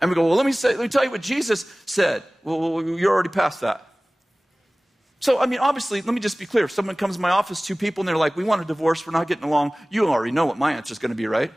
And we go, well, let me, say, let me tell you what Jesus said. Well, you're already past that. So, I mean, obviously, let me just be clear. If someone comes to my office, two people, and they're like, we want a divorce, we're not getting along, you already know what my answer is going to be, right?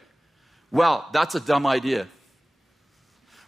Well, that's a dumb idea.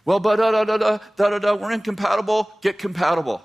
Well, but da da da da da da da, we're incompatible, get compatible.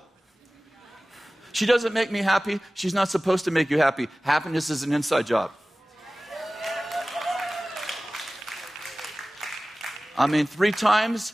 She doesn't make me happy, she's not supposed to make you happy. Happiness is an inside job. I mean, three times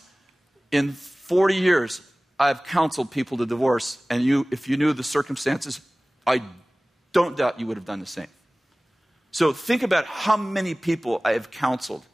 in 40 years, I've counseled people to divorce, and you, if you knew the circumstances, I don't doubt you would have done the same. So think about how many people I have counseled.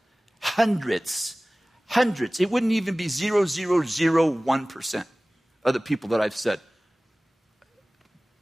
Hundreds. Hundreds. It wouldn't even be 0.001% of the people that I've said,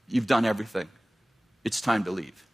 You've done everything. It's time to leave.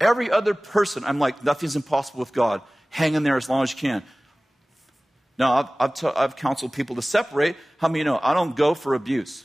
Every other person, I'm like, Nothing's impossible with God. Hang in there as long as you can. Now, I've, I've, t- I've counseled people to separate. How many you know? I don't go for abuse.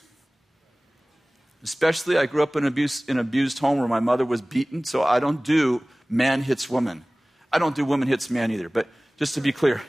Especially, I grew up in, abuse, in an abused home where my mother was beaten, so I don't do man hits woman. I don't do woman hits man either, but just to be clear.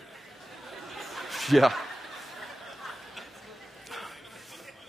yeah.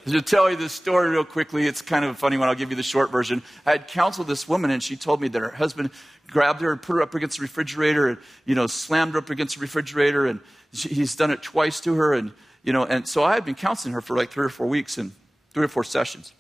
To tell you this story real quickly, it's kind of a funny one. I'll give you the short version. I had counseled this woman, and she told me that her husband grabbed her and put her up against the refrigerator, and you know, slammed her up against the refrigerator, and he's done it twice to her, and you know, and so I had been counseling her for like three or four weeks and three or four sessions,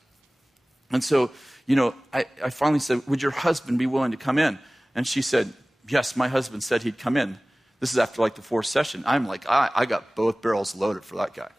and so you know, I, I finally said, "Would your husband be willing to come in?" And she said, "Yes, my husband said he'd come in." This is after like the fourth session. I'm like, I, I got both barrels loaded for that guy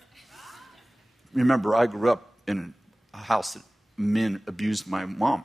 remember, I grew up in a house that men abused my mom.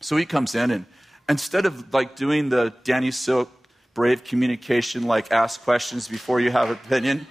So he comes in, and instead of like doing the Danny Silk brave communication, like ask questions before you have opinion,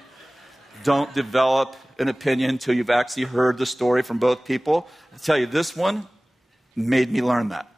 don't develop an opinion until you've actually heard the story from both people. I tell you, this one made me learn that.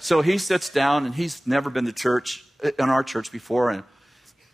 So he sits down and he's never been to church eh, in our church before and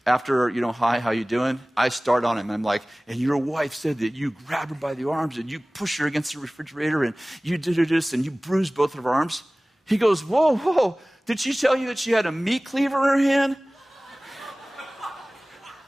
after, you know, hi, how you doing? I start on him. I'm like, and your wife said that you grabbed her by the arms and you pushed her against the refrigerator and you did this and you bruised both of her arms. He goes, whoa, whoa. Did she tell you that she had a meat cleaver in her hand?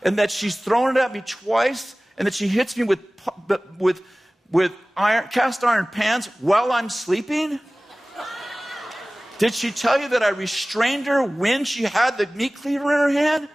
and that she's thrown it at me twice and that she hits me with, with, with iron, cast iron pans while I'm sleeping? Did she tell you that I restrained her when she had the meat cleaver in her hand?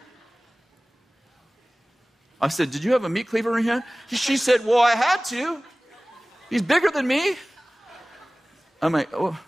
I said, Did you have a meat cleaver in your hand? She said, Well, I had to. He's bigger than me. I'm like, Oh.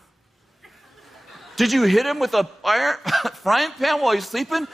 Did you hit him with a iron frying pan while he's sleeping?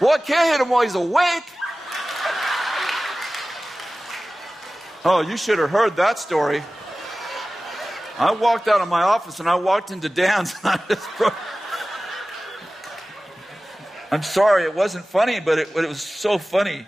Well, I can't hit him while he's awake. Oh, you should have heard that story. I walked out of my office and I walked into Dann's and I just broke. I'm sorry, it wasn't funny, but it, it was so funny.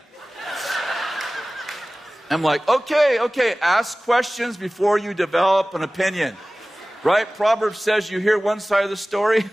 I'm like, okay, okay, ask questions before you develop an opinion. Right? Proverbs says you hear one side of the story,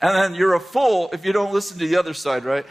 and then you're a fool if you don't listen to the other side, right?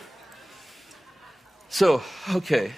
So, okay.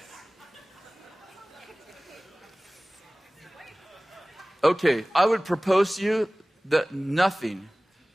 Okay, I would propose to you that nothing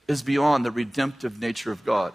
is beyond the redemptive nature of God.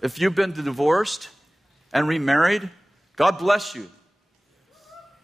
If you've been divorced and remarried, God bless you.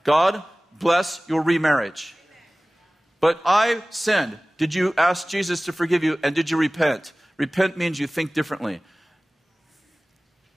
God bless your remarriage. But I sinned. Did you ask Jesus to forgive you and did you repent? Repent means you think differently.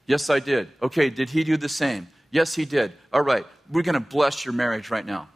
Yes, I did. Okay, did he do the same? Yes, he did. All right, we're going to bless your marriage right now.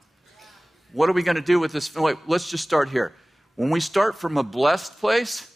What are we going to do with this? Wait, let's just start here. When we start from a blessed place,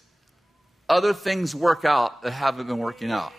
other things work out that haven't been working out.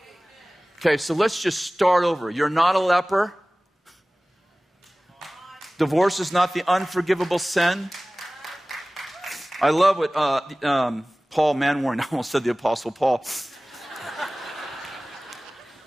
Okay, so let's just start over. You're not a leper. Divorce is not the unforgivable sin. I love what uh, um, Paul Manwaring, I almost said the Apostle Paul.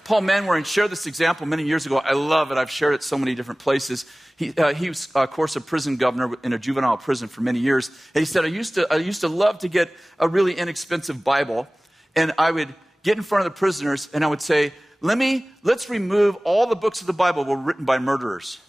Paul Manwaring shared this example many years ago. I love it. I've shared it so many different places. He, uh, he was, of course, a prison governor in a juvenile prison for many years. And he said, I used, to, I used to love to get a really inexpensive Bible, and I would get in front of the prisoners and I would say, Let me, let's remove all the books of the Bible were written by murderers.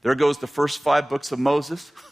There goes the first five books of Moses.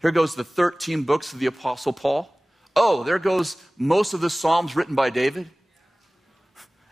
Here goes the 13 books of the Apostle Paul. Oh, there goes most of the Psalms written by David.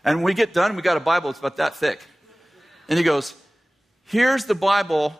And when we get done, we got a Bible, it's about that thick. And he goes, Here's the Bible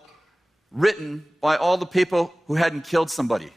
written by all the people who hadn't killed somebody.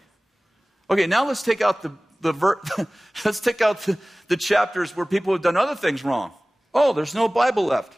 Okay, now let's take out the, the ver- let's take out the, the chapters where people have done other things wrong. Oh, there's no Bible left.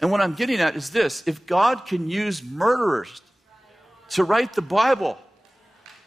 And what I'm getting at is this if God can use murderers to write the Bible,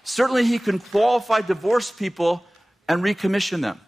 certainly He can qualify divorced people and recommission them.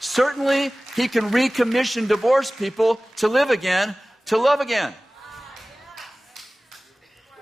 Certainly, He can recommission divorced people to live again, to love again.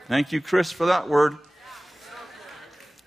Thank you, Kris, for that word.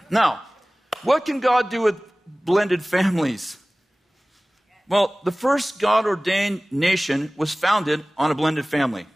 Now, what can God do with blended families? Well, the first God ordained nation was founded on a blended family.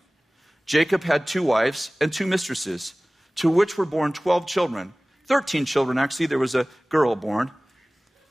Jacob had two wives and two mistresses, to which were born 12 children. 13 children, actually. There was a girl born.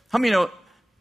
How many know?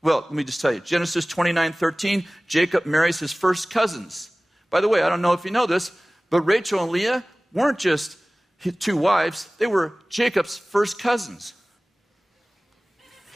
Well, let me just tell you Genesis 29 13, Jacob marries his first cousins. By the way, I don't know if you know this, but Rachel and Leah weren't just two wives, they were Jacob's first cousins.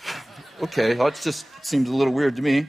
okay, well, it just seems a little weird to me.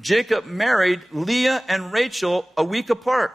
Jacob married Leah and Rachel a week apart.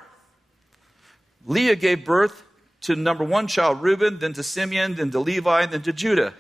Leah gave birth to number one child, Reuben, then to Simeon, then to Levi, then to Judah.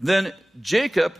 Then Jacob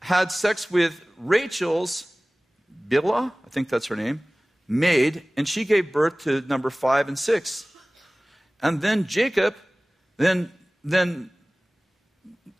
had sex with Rachel's Bilhah, I think that's her name, maid, and she gave birth to number five and six. And then Jacob, then, then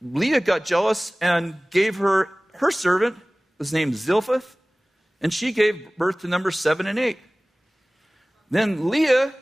Leah got jealous and gave her her servant was named Zilpah, and she gave birth to number seven and eight. Then Leah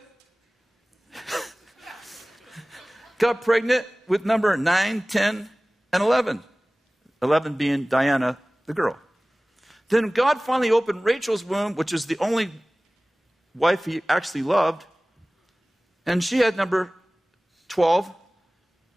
got pregnant with number nine, ten, and 11. 11 being Dinah, the girl. Then God finally opened Rachel's womb, which is the only wife he actually loved. And she had number 12,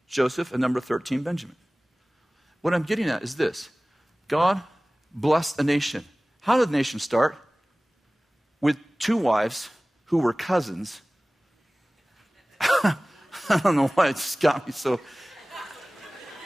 Joseph, and number 13, Benjamin. What I'm getting at is this God blessed a nation. How did the nation start? With two wives who were cousins. I don't know why it just got me so.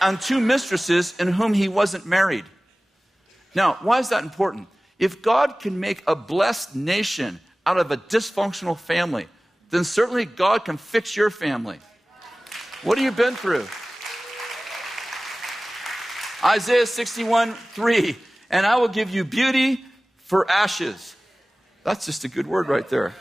And two mistresses in whom he wasn't married. Now, why is that important? If God can make a blessed nation out of a dysfunctional family, then certainly God can fix your family. What have you been through? Isaiah 61 3. And I will give you beauty for ashes. That's just a good word right there.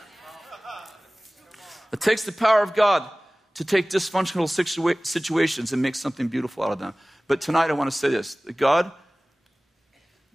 It takes the power of God to take dysfunctional situa- situations and make something beautiful out of them. But tonight I want to say this God,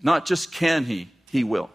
not just can He, He will.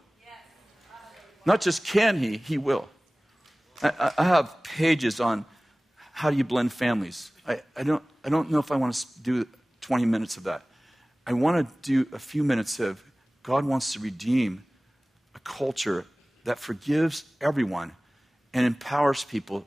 Not just can He, He will. I, I have pages on how do you blend families. I, I, don't, I don't know if I want to do 20 minutes of that. I want to do a few minutes of God wants to redeem a culture that forgives everyone and empowers people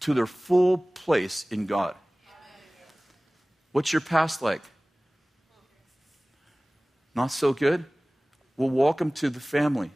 to their full place in God. What's your past like? Not so good? Well, welcome to the family.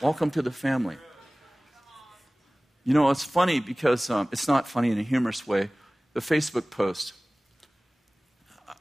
Welcome to the family. You know, it's funny because um, it's not funny in a humorous way. The Facebook post.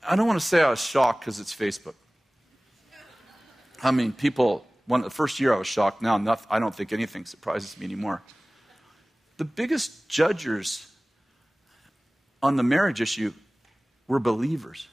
I don't want to say I was shocked because it's Facebook. I mean, people, one, the first year I was shocked. Now not, I don't think anything surprises me anymore. The biggest judges on the marriage issue were believers.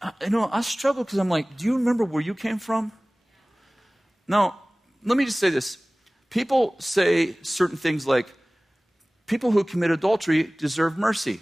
I, you know, I struggle because I'm like, do you remember where you came from? Now, let me just say this. People say certain things like, people who commit adultery deserve mercy.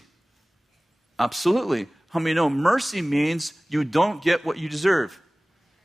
Absolutely. How many know mercy means you don't get what you deserve?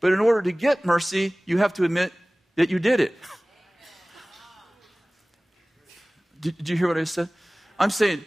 But in order to get mercy, you have to admit that you did it. Did, did you hear what I said? I'm saying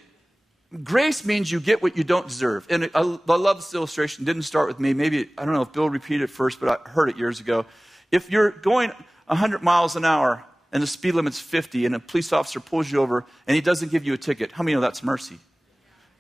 grace means you get what you don't deserve. And I, I love this illustration. It didn't start with me. Maybe, I don't know if Bill repeated it first, but I heard it years ago. If you're going 100 miles an hour and the speed limit's 50 and a police officer pulls you over and he doesn't give you a ticket, how many know that's mercy?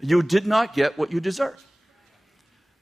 You did not get what you deserve.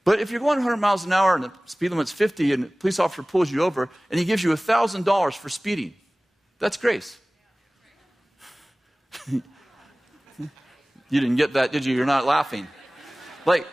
But if you're going 100 miles an hour and the speed limit's 50 and the police officer pulls you over and he gives you $1,000 for speeding, that's grace. you didn't get that, did you? You're not laughing. Like,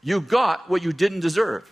you got what you didn't deserve.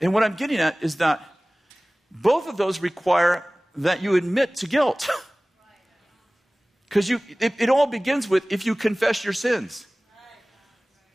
And what I'm getting at is that both of those require that you admit to guilt. Because you, it, it all begins with if you confess your sins.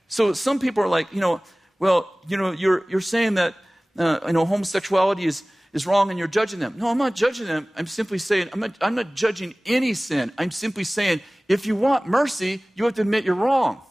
So some people are like, you know, well, you know, you're, you're saying that, uh, you know, homosexuality is, is wrong and you're judging them. No, I'm not judging them. I'm simply saying, I'm not, I'm not judging any sin. I'm simply saying, if you want mercy, you have to admit you're wrong.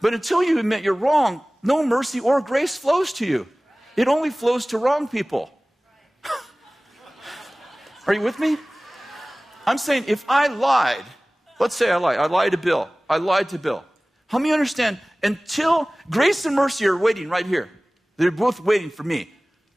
But until you admit you're wrong, no mercy or grace flows to you. It only flows to wrong people. Are you with me? I'm saying if I lied, let's say I lied, I lied to Bill, I lied to Bill. Help me understand until grace and mercy are waiting right here. They're both waiting for me.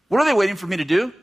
What are they waiting for me to do?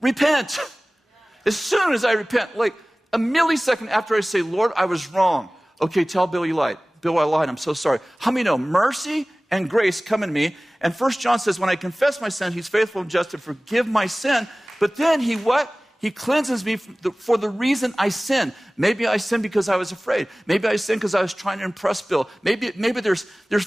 Repent. As soon as I repent, like a millisecond after I say, Lord, I was wrong. Okay, tell Bill you lied. Bill, I lied. I'm so sorry. How many know mercy and grace come in me? And First John says, when I confess my sin, he's faithful and just to forgive my sin. But then he what? He cleanses me for the reason I sin. Maybe I sin because I was afraid. Maybe I sin because I was trying to impress Bill. Maybe, maybe there's, there's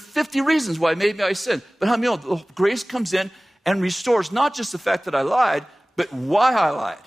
50 reasons why maybe I sin. But how many know grace comes in and restores not just the fact that I lied, but why I lied.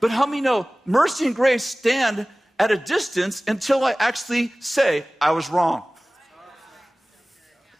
But how many know mercy and grace stand at a distance until I actually say I was wrong?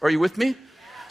Are you with me?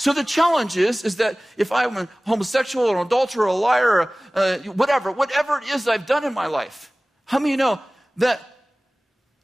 So the challenge is, is that if I'm a homosexual or an adulterer or a liar or uh, whatever, whatever it is I've done in my life, how many you know that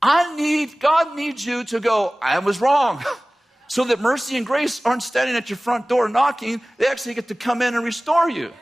I need, God needs you to go, I was wrong. so that mercy and grace aren't standing at your front door knocking, they actually get to come in and restore you.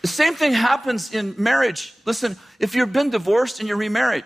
The same thing happens in marriage. Listen, if you've been divorced and you're remarried,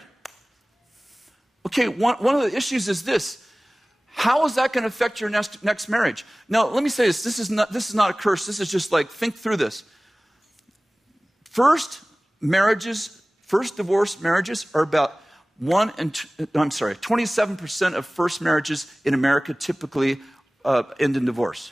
okay, one, one of the issues is this How is that going to affect your next, next marriage? Now, let me say this. This is, not, this is not a curse. This is just like, think through this. First marriages, first divorce marriages are about one and, I'm sorry, 27% of first marriages in America typically uh, end in divorce.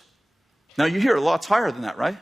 Now, you hear a lot higher than that, right?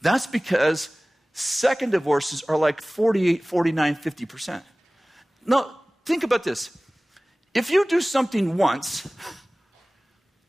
That's because second divorces are like 48, 49, 50%. Now, think about this. If you do something once,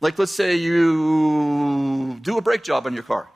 like let's say you do a brake job on your car,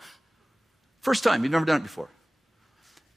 first time, you've never done it before.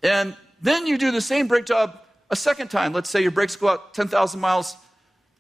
And then you do the same brake job a second time. Let's say your brakes go out 10,000 miles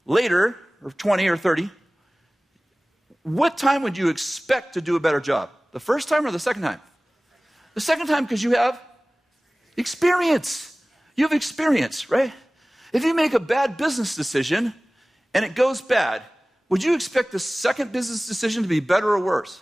later, or 20 or 30. What time would you expect to do a better job? The first time or the second time? The second time because you have experience. You have experience, right? If you make a bad business decision and it goes bad, would you expect the second business decision to be better or worse?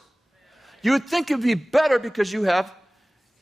You would think it would be better because you have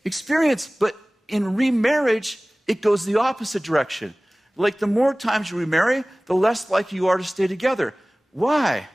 experience, but in remarriage, it goes the opposite direction. Like the more times you remarry, the less likely you are to stay together. Why?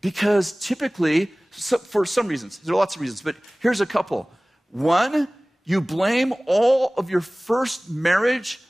Because typically, for some reasons, there are lots of reasons, but here's a couple. One, you blame all of your first marriage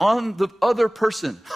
on the other person.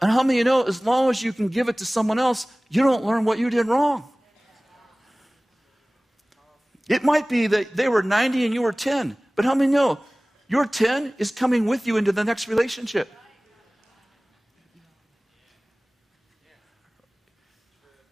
And how many you know, as long as you can give it to someone else, you don't learn what you did wrong? It might be that they were 90 and you were 10, but how many know your 10 is coming with you into the next relationship?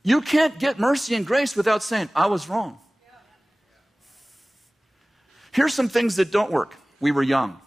You can't get mercy and grace without saying, I was wrong. Here's some things that don't work. We were young.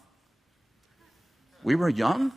We were young?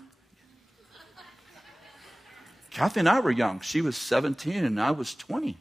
Kathy and I were young. She was 17 and I was 20.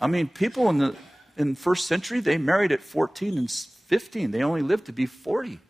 I mean, people in the in the first century, they married at 14 and 15. They only lived to be 40.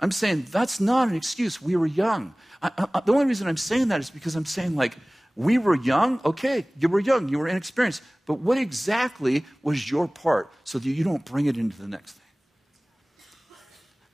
I'm saying that's not an excuse. We were young. I, I, the only reason I'm saying that is because I'm saying, like, we were young. Okay, you were young, you were inexperienced. But what exactly was your part so that you don't bring it into the next thing?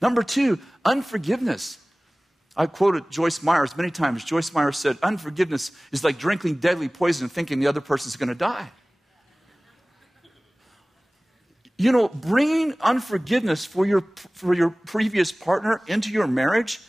Number two, unforgiveness. I quoted Joyce Myers many times. Joyce Myers said, Unforgiveness is like drinking deadly poison and thinking the other person's going to die. You know, bringing unforgiveness for your, for your previous partner into your marriage,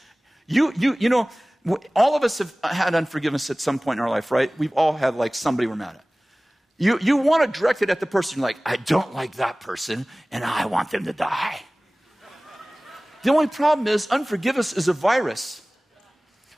you, you, you know, all of us have had unforgiveness at some point in our life, right? We've all had like somebody we're mad at. You, you want to direct it at the person, like, I don't like that person and I want them to die. The only problem is unforgiveness is a virus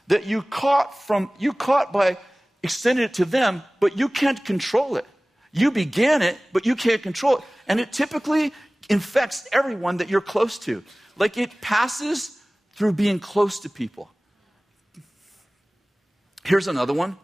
that you caught from you caught by extending it to them, but you can't control it. You began it, but you can't control it. And it typically infects everyone that you're close to. Like it passes through being close to people. Here's another one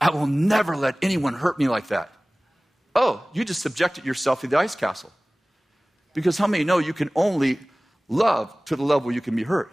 I will never let anyone hurt me like that. Oh, you just subjected yourself to the ice castle. Because how many know you can only love to the level you can be hurt?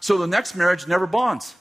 So the next marriage never bonds.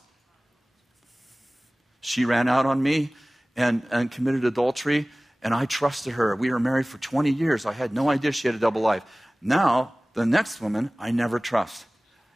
She ran out on me and, and committed adultery, and I trusted her. We were married for 20 years. I had no idea she had a double life. Now, the next woman, I never trust.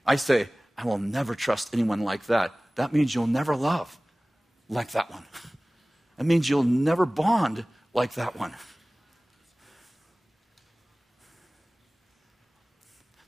I say, I will never trust anyone like that. That means you'll never love like that one. That means you'll never bond like that one.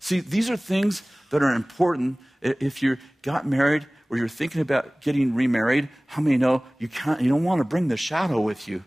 See, these are things that are important if you got married or you're thinking about getting remarried. How many know you, can't, you don't want to bring the shadow with you?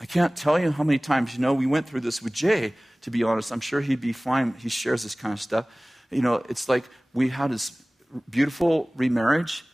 I can't tell you how many times, you know, we went through this with Jay, to be honest. I'm sure he'd be fine. He shares this kind of stuff. You know, it's like we had this beautiful remarriage.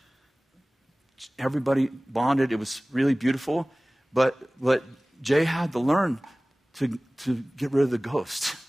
Everybody bonded. It was really beautiful. But, but Jay had to learn to, to get rid of the ghost.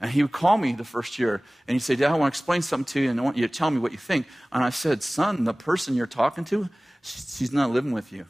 And he would call me the first year and he'd say, Dad, I want to explain something to you and I want you to tell me what you think. And I said, Son, the person you're talking to, she's not living with you.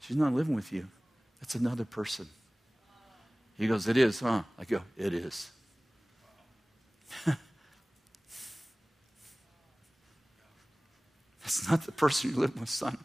She's not living with you. That's another person. He goes, It is, huh? I go, It is. That's not the person you live with, son.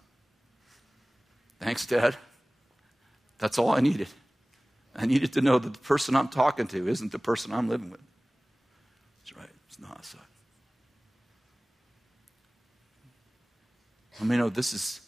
Thanks, Dad. That's all I needed. I needed to know that the person I'm talking to isn't the person I'm living with. That's right, it's not a son. I mean, oh, this is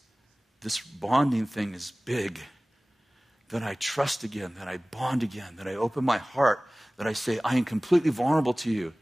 this bonding thing is big. That I trust again, that I bond again, that I open my heart, that I say, I am completely vulnerable to you.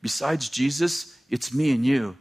Besides Jesus, it's me and you.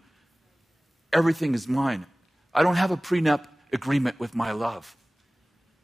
Everything is mine. I don't have a prenup agreement with my love.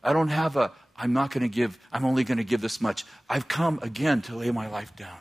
I don't have a, I'm not going to give, I'm only going to give this much. I've come again to lay my life down.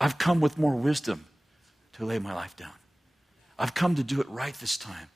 I've come with more wisdom to lay my life down. I've come to do it right this time.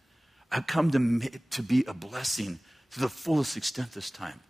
I've come to, to be a blessing to the fullest extent this time.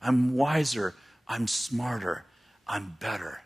I'm wiser. I'm smarter. I'm better.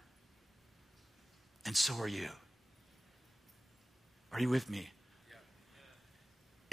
And so are you. Are you with me?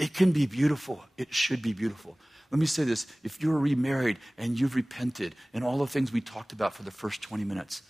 It can be beautiful. It should be beautiful. Let me say this if you're remarried and you've repented and all the things we talked about for the first 20 minutes,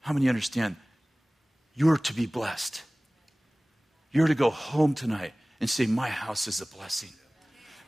how many understand you're to be blessed? You're to go home tonight and say, My house is a blessing.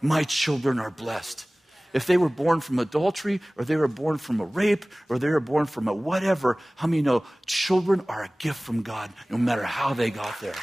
My children are blessed. If they were born from adultery, or they were born from a rape, or they were born from a whatever, how many know children are a gift from God no matter how they got there?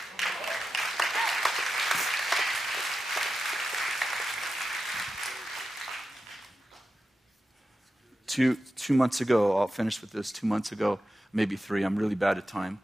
Two, two months ago, I'll finish with this. Two months ago, maybe three, I'm really bad at time.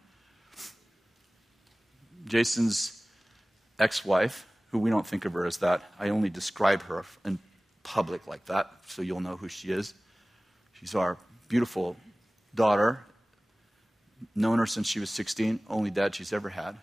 Jason's ex wife, who we don't think of her as that, I only describe her in public like that, so you'll know who she is. She's our beautiful daughter, known her since she was 16, only dad she's ever had.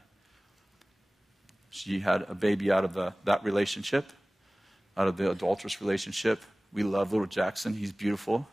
She had a baby out of the, that relationship, out of the adulterous relationship. We love little Jackson. He's beautiful.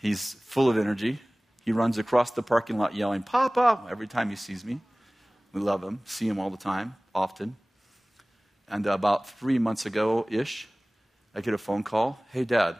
He's full of energy. He runs across the parking lot yelling, Papa, every time he sees me. We love him, see him all the time, often. And about three months ago ish, I get a phone call. Hey, Dad.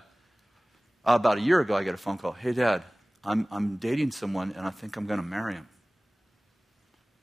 About a year ago, I get a phone call. Hey, Dad, I'm, I'm dating someone and I think I'm going to marry him.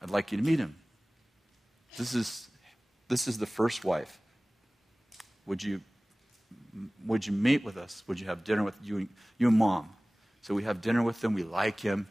I'd like you to meet him. This is, this is the first wife. Would you, would you meet with us? Would you have dinner with you, you and mom? So we have dinner with them. We like him.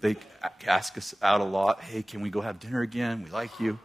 They ask us out a lot. Hey, can we go have dinner again? We like you.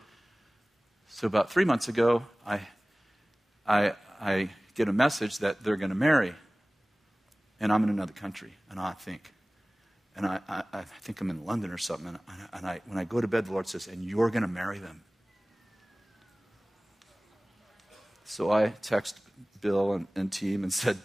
So about three months ago, I, I, I get a message that they're going to marry. And I'm in another country. And I think, and I, I, I think I'm in London or something. And, and I, when I go to bed, the Lord says, and you're going to marry them. So I text Bill and, and team and said,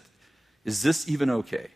is this even okay?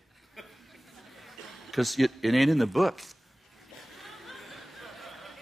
Because it, it ain't in the book.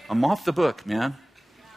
I'm off the book, man.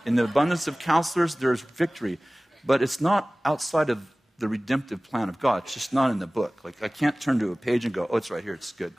In the abundance of counselors, there's victory. But it's not outside of the redemptive plan of God. It's just not in the book. Like, I can't turn to a page and go, oh, it's right here, it's good.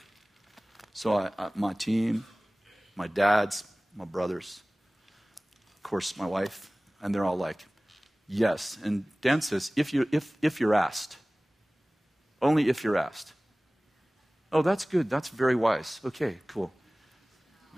So, I, I, my team, my dads, my brothers, of course, my wife, and they're all like, yes. And Dann says, if, you, if, if you're asked, only if you're asked. Oh, that's good. That's very wise. Okay, cool.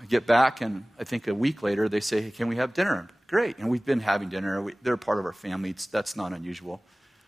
I get back, and I think a week later they say, hey, Can we have dinner? Great. And we've been having dinner. We, they're part of our family. It's, that's not unusual.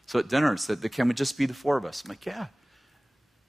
So at dinner, it's that, Can we just be the four of us? I'm like, Yeah.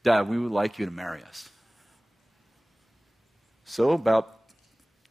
Dad, we would like you to marry us. So about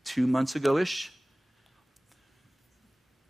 two months ago ish,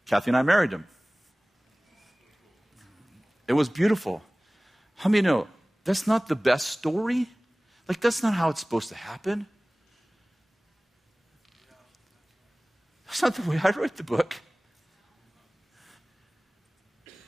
Kathy and I married him. It was beautiful. How many know that's not the best story? Like, that's not how it's supposed to happen. That's not the way I wrote the book.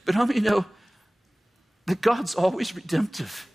But how many know that God's always redemptive?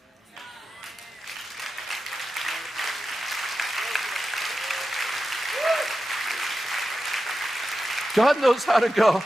God knows how to go.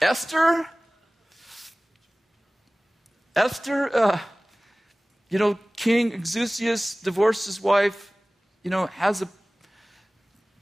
Esther, Esther, uh, you know, King Exusius divorced his wife, you know, has a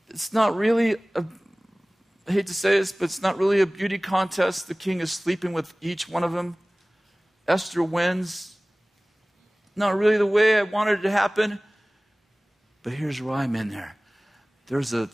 it's not really a, I hate to say this, but it's not really a beauty contest. The king is sleeping with each one of them. Esther wins. Not really the way I wanted it to happen. But here's why I'm in there. There's a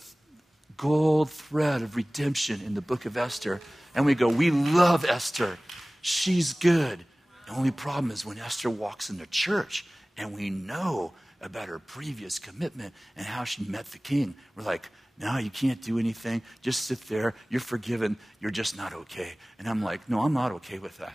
gold thread of redemption in the book of Esther. And we go, we love Esther. She's good. The only problem is when Esther walks into church and we know about her previous commitment and how she met the king. We're like, no, you can't do anything. Just sit there. You're forgiven. You're just not okay. And I'm like, no, I'm not okay with that.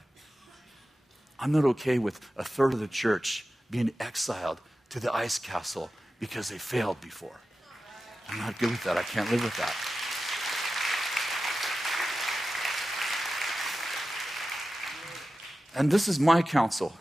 I'm not okay with a third of the church being exiled to the ice castle because they failed before. I'm not good with that. I can't live with that. And this is my counsel.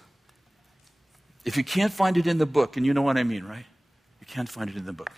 If you can't find it in the book, and you know what I mean, right? You can't find it in the book.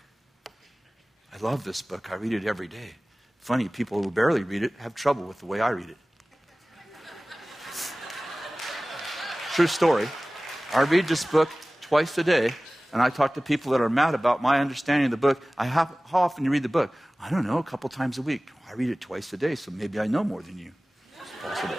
I love this book. I read it every day. Funny, people who barely read it have trouble with the way I read it. True story. I read this book twice a day, and I talk to people that are mad about my understanding of the book. I have, how often you read the book? I don't know, a couple times a week. I read it twice a day, so maybe I know more than you. It's possible.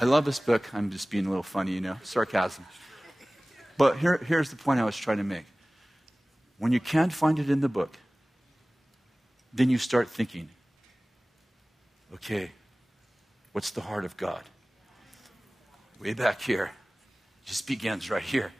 I love this book. I'm just being a little funny, you know, sarcasm. But here, here's the point I was trying to make. When you can't find it in the book, then you start thinking, okay, what's the heart of God? Way back here. Just begins right here.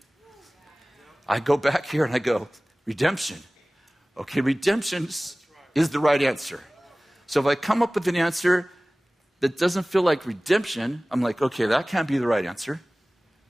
I go back here and I go, redemption. Okay, redemption is the right answer. So if I come up with an answer that doesn't feel like redemption, I'm like, okay, that can't be the right answer,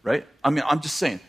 right? I mean, I'm just saying.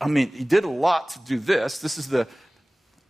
I mean, he did a lot to do this. This is the,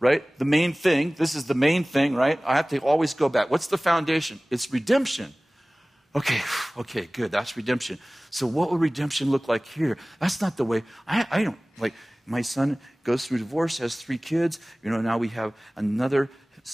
right? The main thing. This is the main thing, right? I have to always go back. What's the foundation? It's redemption. Okay, okay, good. That's redemption. So, what will redemption look like here? That's not the way. I, I don't like. My son goes through divorce, has three kids. You know, now we have another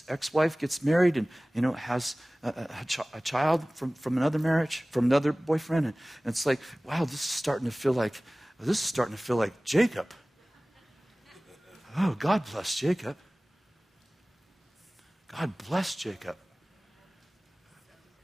ex-wife gets married and you know has a, a, ch- a, child from, from another marriage from another boyfriend. And, and, it's like wow this is starting to feel like this is starting to feel like jacob. Oh god bless jacob. God bless jacob.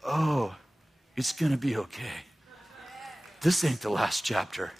Oh it's going to be okay. This ain't the last chapter.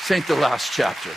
This ain't the last chapter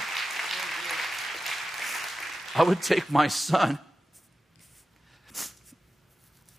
I would take my son,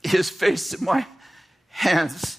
his face in my hands,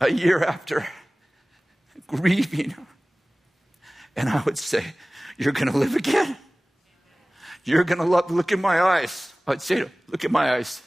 a year after grieving, and I would say, You're going to live again. You're going to love, look in my eyes. I'd say, Look in my eyes.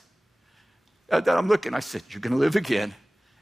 That I'm looking, I said, You're going to live again,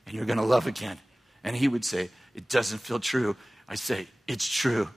and you're going to love again. And he would say, It doesn't feel true. I say, It's true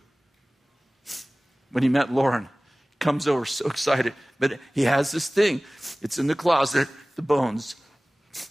when he met Lauren. He comes over so excited, but he has this thing. It's in the closet, the bones.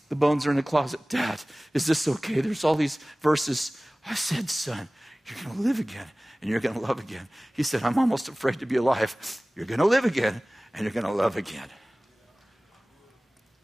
The bones are in the closet. Dad, is this okay? There's all these verses. I said, Son, you're going to live again and you're going to love again. He said, I'm almost afraid to be alive. You're going to live again and you're going to love again.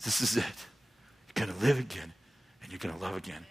This is it. You're going to live again and you're going to love again.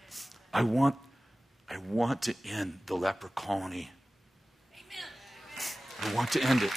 I want, I want to end the leper colony I want to end it.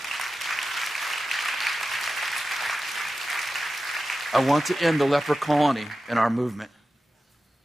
I want to end the leper colony in our movement.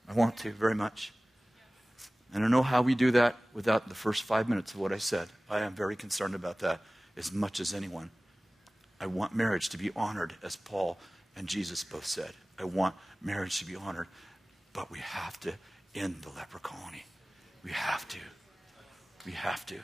I want to very much. And I know how we do that without the first five minutes of what I said. I am very concerned about that as much as anyone. I want marriage to be honored, as Paul and Jesus both said. I want marriage to be honored, but we have to end the leper colony. We have to. We have to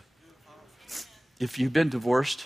if you've been divorced,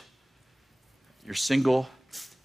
you're single,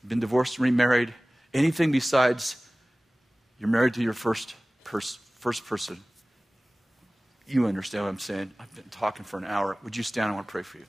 been divorced and remarried, anything besides you're married to your first, pers- first person, you understand what I'm saying. I've been talking for an hour. Would you stand? I want to pray for you.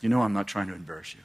You know, I'm not trying to embarrass you.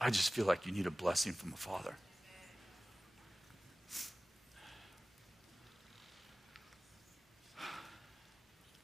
I just feel like you need a blessing from a father.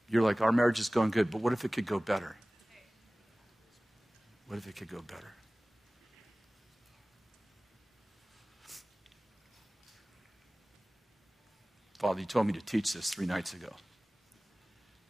You're like, our marriage is going good, but what if it could go better? What if it could go better? Father, you told me to teach this three nights ago.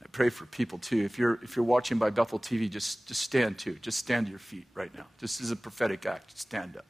I pray for people too. If you're, if you're watching by Bethel TV, just, just stand too. Just stand to your feet right now. This is a prophetic act. Stand up.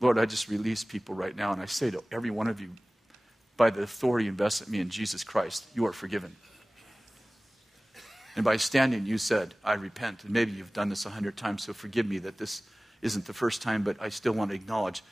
Lord, I just release people right now, and I say to every one of you, by the authority invested in me in Jesus Christ, you are forgiven. And by standing, you said, I repent. And maybe you've done this a hundred times, so forgive me that this isn't the first time, but I still want to acknowledge,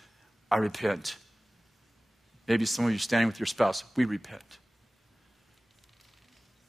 I repent. Maybe some of you standing with your spouse, we repent.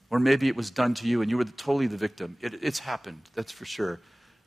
Or maybe it was done to you and you were the, totally the victim. It, it's happened, that's for sure.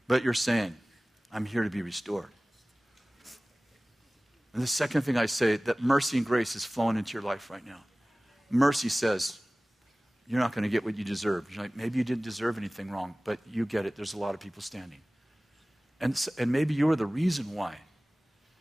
But you're saying, I'm here to be restored. And the second thing I say, that mercy and grace is flowing into your life right now. Mercy says, you're not going to get what you deserve. You're like, maybe you didn't deserve anything wrong, but you get it. There's a lot of people standing. And, and maybe you're the reason why.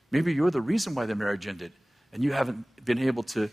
Maybe you're the reason why the marriage ended, and you haven't been able to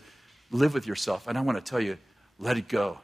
live with yourself. And I want to tell you, let it go.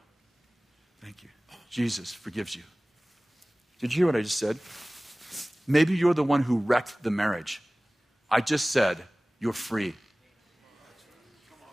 Thank you. Jesus forgives you. Did you hear what I just said? Maybe you're the one who wrecked the marriage. I just said, you're free.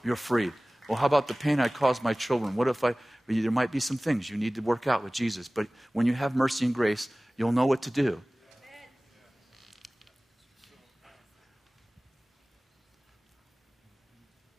You're free. Well, how about the pain I caused my children? What if I, there might be some things you need to work out with Jesus, but when you have mercy and grace, you'll know what to do.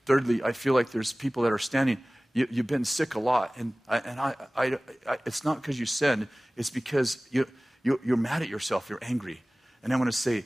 Thirdly, I feel like there's people that are standing. You, have been sick a lot, and, I, and I, I, I it's not because you sinned, it's because you, you, you're mad at yourself, you're angry. And I want to say,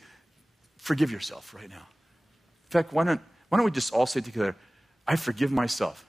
forgive yourself right now. In fact, why don't, why don't we just all say together, I forgive myself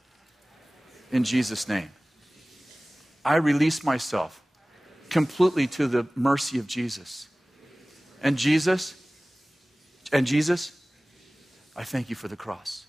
in Jesus' name. I release myself completely to the mercy of Jesus. And Jesus, and Jesus, I thank you for the cross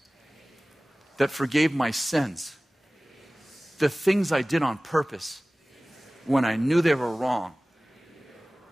that forgave my sins, the things I did on purpose when I knew they were wrong.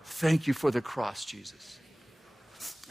Thank you for the cross, Jesus.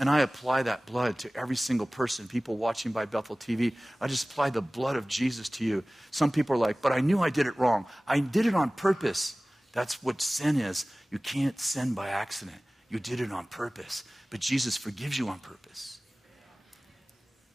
And I apply that blood to every single person, people watching by Bethel TV. I just apply the blood of Jesus to you. Some people are like, but I knew I did it wrong. I did it on purpose. That's what sin is. You can't sin by accident. You did it on purpose. But Jesus forgives you on purpose.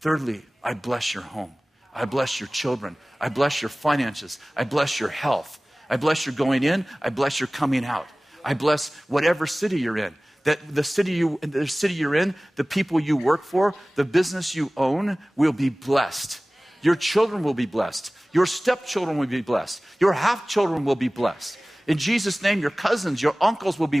Thirdly, I bless your home. I bless your children. I bless your finances. I bless your health. I bless your going in. I bless your coming out. I bless whatever city you're in. That the city, you, the city you're in, the people you work for, the business you own will be blessed. Your children will be blessed. Your stepchildren will be blessed. Your half children will be blessed. In Jesus' name, your cousins, your uncles will be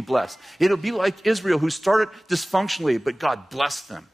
blessed. It'll be like Israel, who started dysfunctionally, but God blessed them.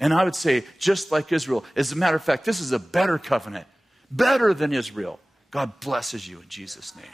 And I would say, just like Israel, as a matter of fact, this is a better covenant, better than Israel. God blesses you in Jesus' name.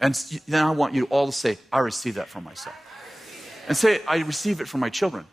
And then I want you all to say, I receive that for myself. And say, I receive it for my children.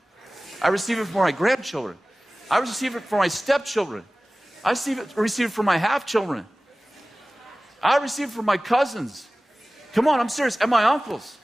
I receive it for my grandchildren. I receive it for my stepchildren. I receive it, receive it for my half children. I receive it for my cousins. Come on, I'm serious. And my uncles.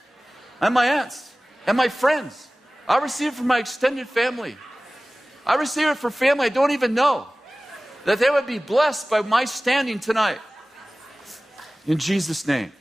And my aunts. And my friends. I receive it for my extended family. I receive it for family I don't even know. That they would be blessed by my standing tonight. In Jesus' name.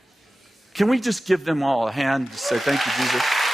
Can we just give them all a hand to say thank you, Jesus?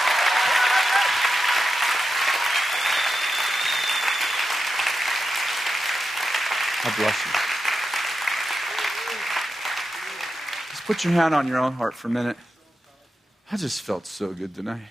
God bless you. Just put your hand on your own heart for a minute. I just felt so good tonight.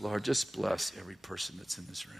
Lord, just bless every person that's in this room.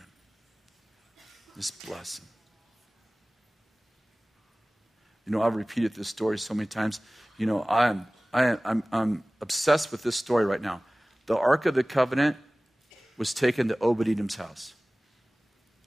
Just bless them. You know, I've repeated this story so many times. You know, I'm, I am, I'm, I'm obsessed with this story right now. The Ark of the Covenant was taken to Edom's house.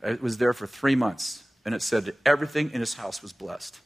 It was there for three months, and it said that everything in his house was blessed.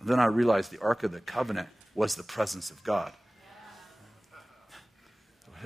And then I realized the Ark of the Covenant was the presence of God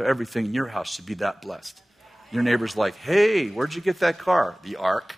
everything in your house should be that blessed. Your neighbor's like, hey, where'd you get that car? The ark.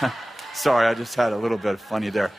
Sorry, I just had a little bit of funny there.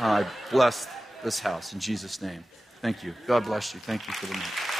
Uh, I bless this house in Jesus' name. Thank you. God bless you. Thank you for the night.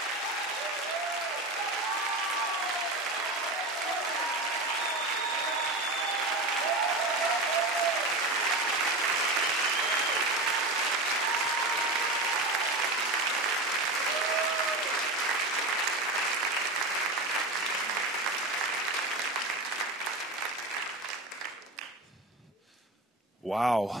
Wow.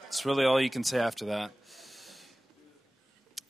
That's really all you can say after that.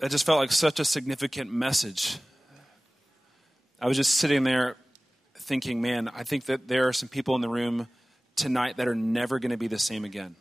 That just felt like such a significant message. I was just sitting there thinking, man, I think that there are some people in the room tonight that are never going to be the same again.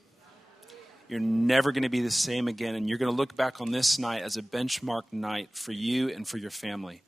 You're never going to be the same again, and you're going to look back on this night as a benchmark night for you and for your family.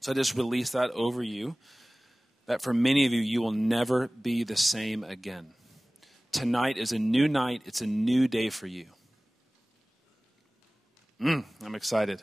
So I just release that over you that for many of you, you will never be the same again. Tonight is a new night, it's a new day for you. Mm, I'm excited.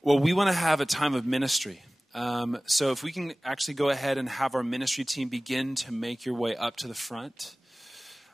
Well, we want to have a time of ministry. Um, so if we can actually go ahead and have our ministry team begin to make your way up to the front.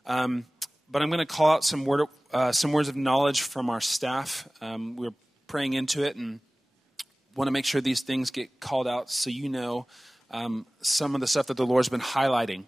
Um, but I'm going to call out some, word, uh, some words of knowledge from our staff. Um, we're praying into it and want to make sure these things get called out so you know um, some of the stuff that the Lord's been highlighting.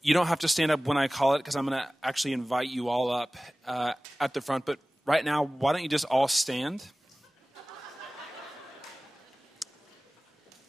You don't have to stand up when I call it because I'm going to actually invite you all up uh, at the front. But right now, why don't you just all stand?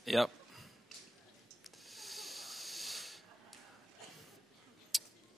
Yep.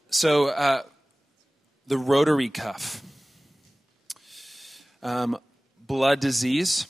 So, uh, the rotary cuff, um, blood disease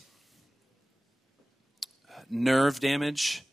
nerve damage,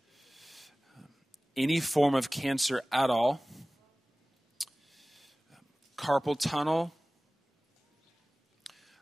any form of cancer at all, carpal tunnel,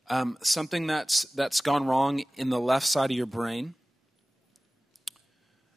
um, something that's, that's gone wrong in the left side of your brain,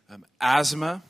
um, asthma,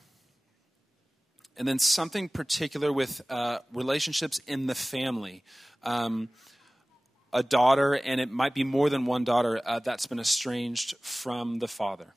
and then something particular with uh, relationships in the family. Um, a daughter, and it might be more than one daughter, uh, that's been estranged from the father.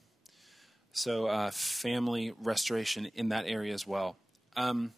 So, uh, family restoration in that area as well. Um,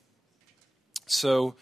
so,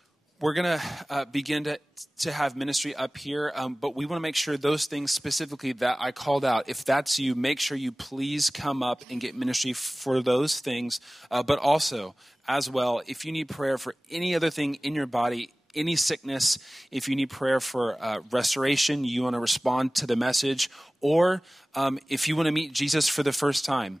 we're going to uh, begin to, to have ministry up here, um, but we want to make sure those things specifically that I called out, if that's you, make sure you please come up and get ministry for those things. Uh, but also, as well, if you need prayer for any other thing in your body, any sickness, if you need prayer for uh, restoration, you want to respond to the message, or um, if you want to meet Jesus for the first time,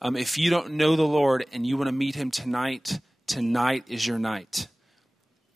um, if you don't know the Lord and you want to meet him tonight, tonight is your night.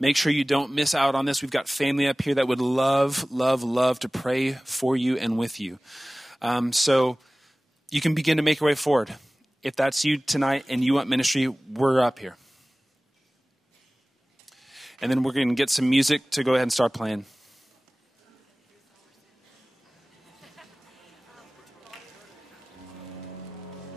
Make sure you don't miss out on this. We've got family up here that would love, love, love to pray for you and with you. Um, so you can begin to make your way forward. If that's you tonight and you want ministry, we're up here and then we're going to get some music to go ahead and start playing.